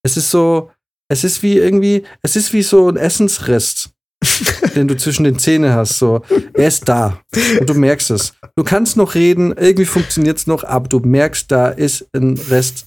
Es ist so, es ist wie irgendwie, es ist wie so ein Essensrest, den du zwischen den Zähnen hast. So, er ist da und du merkst es. Du kannst noch reden, irgendwie funktioniert es noch, aber du merkst, da ist ein Rest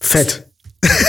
Fett.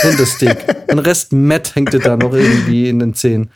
Rindersteak. Ein Rest Matt hängt dir da noch irgendwie in den Zähnen.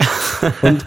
Und,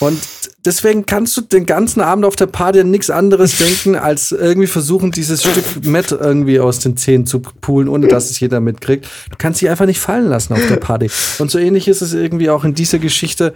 und deswegen kannst du den ganzen Abend auf der Party an nichts anderes denken, als irgendwie versuchen, dieses Stück Matt irgendwie aus den Zähnen zu poolen, ohne dass es jeder mitkriegt. Du kannst sie einfach nicht fallen lassen auf der Party. Und so ähnlich ist es irgendwie auch in dieser Geschichte.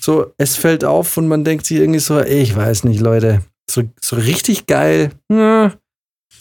So, es fällt auf und man denkt sich irgendwie so, ey, ich weiß nicht, Leute. So, so richtig geil. Ja,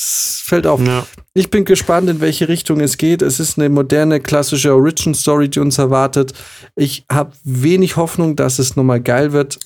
es fällt auf. Ja. Ich bin gespannt, in welche Richtung es geht. Es ist eine moderne, klassische Origin-Story, die uns erwartet. Ich habe wenig Hoffnung, dass es nochmal geil wird.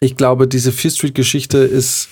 Ich glaube, diese Fear Street-Geschichte ist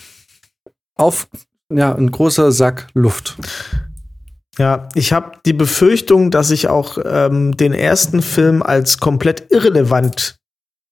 auf ja, ein großer Sack Luft. Ja, ich habe die Befürchtung, dass ich auch ähm, den ersten Film als komplett irrelevant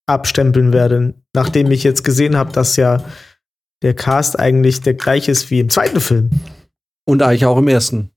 abstempeln werde, nachdem ich jetzt gesehen habe, dass ja der Cast eigentlich der gleiche ist wie im zweiten Film. Und eigentlich auch im ersten.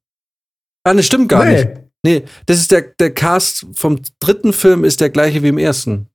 Ah, das stimmt gar nicht. Nee, das ist der, der Cast vom dritten Film ist der gleiche wie im ersten.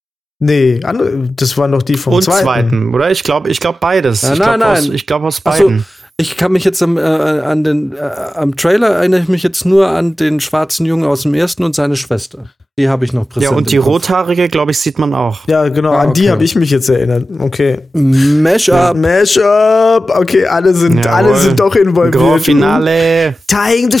Nee, andere, das waren doch die vom Und zweiten. zweiten. oder? Ich glaube, ich glaube beides. Ja, ich nein, glaube aus, nein. ich glaub aus Ach so. Ich kann mich jetzt am, äh, an den, äh, am Trailer erinnere ich mich jetzt nur an den schwarzen Jungen aus dem ersten und seine Schwester. Die habe ich noch präsent. Ja, und die rothaarige, glaube ich, sieht man auch. Ja, genau, ah, an die habe ich mich jetzt erinnert. Okay. Mashup. Ja, Mashup. Okay, alle sind, Jawohl. alle sind doch involviert. Grand Finale. Tying the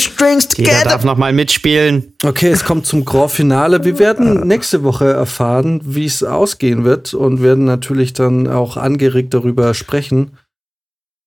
strings together. Jeder darf noch mal mitspielen. Okay, es kommt zum Grand Finale. Wir werden nächste Woche erfahren, wie es ausgehen wird und werden natürlich dann auch angeregt darüber sprechen.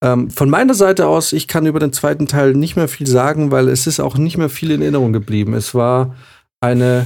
Ähm, von meiner Seite aus, ich kann über den zweiten Teil nicht mehr viel sagen, weil es ist auch nicht mehr viel in Erinnerung geblieben. Es war eine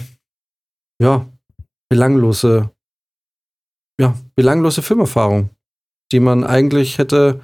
ja, belanglose, ja, belanglose Filmerfahrung, die man eigentlich hätte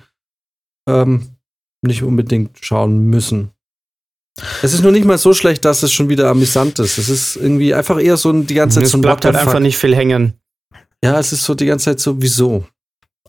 ähm, nicht unbedingt schauen müssen. Es ist nur nicht mal so schlecht, dass es schon wieder amüsant ist. Es ist irgendwie einfach eher so die ganze Zeit so ein bleibt halt einfach nicht viel hängen. Ja, es ist so die ganze Zeit so, wieso?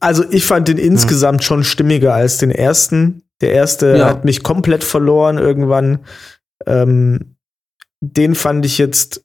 Also ich fand den insgesamt ja. schon stimmiger als den ersten. Der erste ja. hat mich komplett verloren irgendwann. Ähm, den fand ich jetzt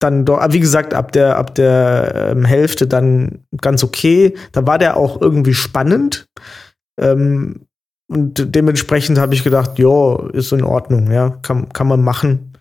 dann doch, wie gesagt, ab der, ab der ähm, Hälfte dann ganz okay. Da war der auch irgendwie spannend. Ähm, und dementsprechend habe ich gedacht, ja, ist in Ordnung, ja, kann, kann man machen.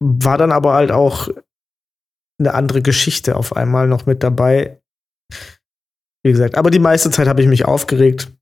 War dann aber halt auch eine andere Geschichte auf einmal noch mit dabei. Wie gesagt, aber die meiste Zeit habe ich mich aufgeregt.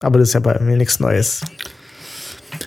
Aber das ist ja bei mir nichts Neues.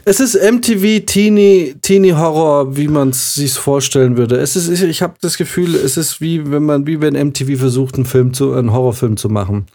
Es ist MTV Teenie, Teenie Horror, wie man es sich vorstellen würde. Es ist, ich habe das Gefühl, es ist wie wenn man, wie wenn MTV versucht, einen Film zu, einen Horrorfilm zu machen.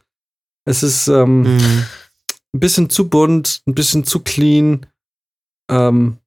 Es ist ähm, mhm. ein bisschen zu bunt, ein bisschen zu clean, ähm, ein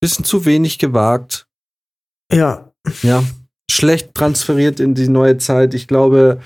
bisschen zu wenig gewagt. Ja. Ja. Schlecht transferiert in die neue Zeit. Ich glaube,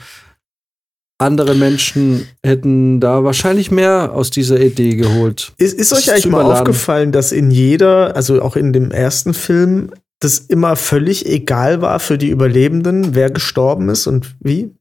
andere Menschen hätten da wahrscheinlich mehr aus dieser Idee geholt. Ist, ist euch eigentlich mal aufgefallen, dass in jeder, also auch in dem ersten Film, das immer völlig egal war für die Überlebenden, wer gestorben ist und wie?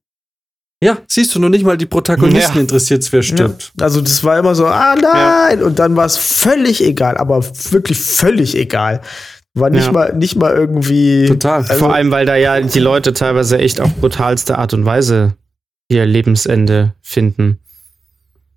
Ja, siehst du, nur nicht mal die Protagonisten ja. interessiert es, wer stirbt. Ja. Also das war immer so, ah nein, ja. und dann war es völlig egal, aber wirklich völlig egal. War nicht mal nicht mal irgendwie. Total. Also Vor allem, weil da ja die Leute teilweise echt auf brutalste Art und Weise ihr Lebensende finden.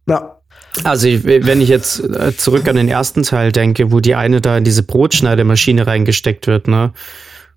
Ja. Also, wenn ich jetzt äh, zurück an den ersten Teil denke, wo die eine da in diese Brotschneidemaschine reingesteckt wird, ne?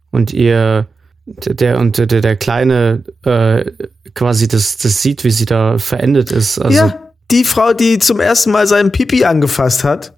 Und ihr, der und der, der Kleine äh, quasi das, das sieht, wie sie da verendet ist. Also, ja, die Frau, die zum ersten Mal seinen Pipi angefasst hat.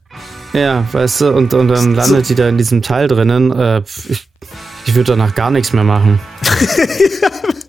Ja, weißt du, und, und dann landet so. die da in diesem Teil drinnen. Äh, ich ich würde danach gar nichts mehr machen.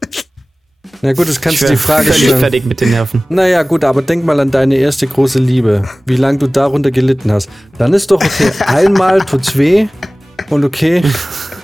Na gut, das kannst du die Frage stellen. fertig mit den Nerven. Naja, gut, aber denk mal an deine erste große Liebe. Wie lange du darunter gelitten hast. Dann ist doch okay, einmal tut's weh und okay,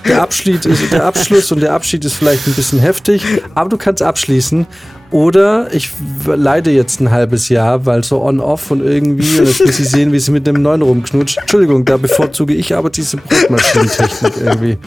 der, Abschied ist, der Abschluss und der Abschied ist vielleicht ein bisschen heftig, aber du kannst abschließen. Oder ich leide jetzt ein halbes Jahr, weil so on-off und irgendwie, und jetzt muss ich sehen, wie sie mit dem Neuen rumknutscht. Entschuldigung, da bevorzuge ich aber diese Brotmaschinentechnik irgendwie.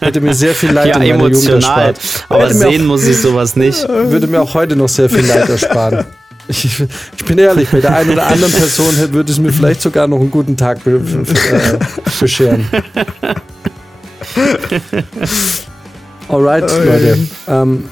Hätte mir sehr viel Leid ja, in meiner Jugend erspart. Aber sehen auch, muss ich sowas nicht. Würde mir auch heute noch sehr viel Leid ersparen. Ich, ich, bin ehrlich, bei der einen oder anderen Person würde es mir vielleicht sogar noch einen guten Tag be äh, bescheren. Alright, Leute. Ähm,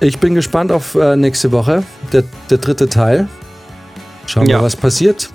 ich bin gespannt auf äh, nächste Woche, der, der dritte Teil. Schauen wir, ja. was passiert.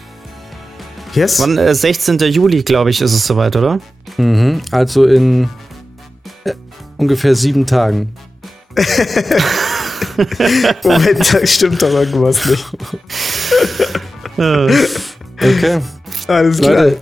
Yes. Wann, äh, 16. Juli, glaube ich, ist es soweit, oder? Mhm, also in äh, ungefähr sieben Tagen. Moment, da stimmt doch irgendwas nicht. okay. Alles klar. Leute,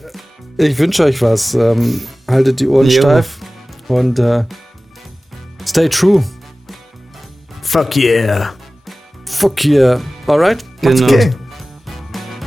ich wünsche euch was. Ähm, haltet die Ohren jo. steif und äh, stay true. Fuck yeah. Fuck yeah. Alright? Genau. Okay.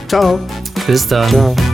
Ciao. Bis dann. Ciao.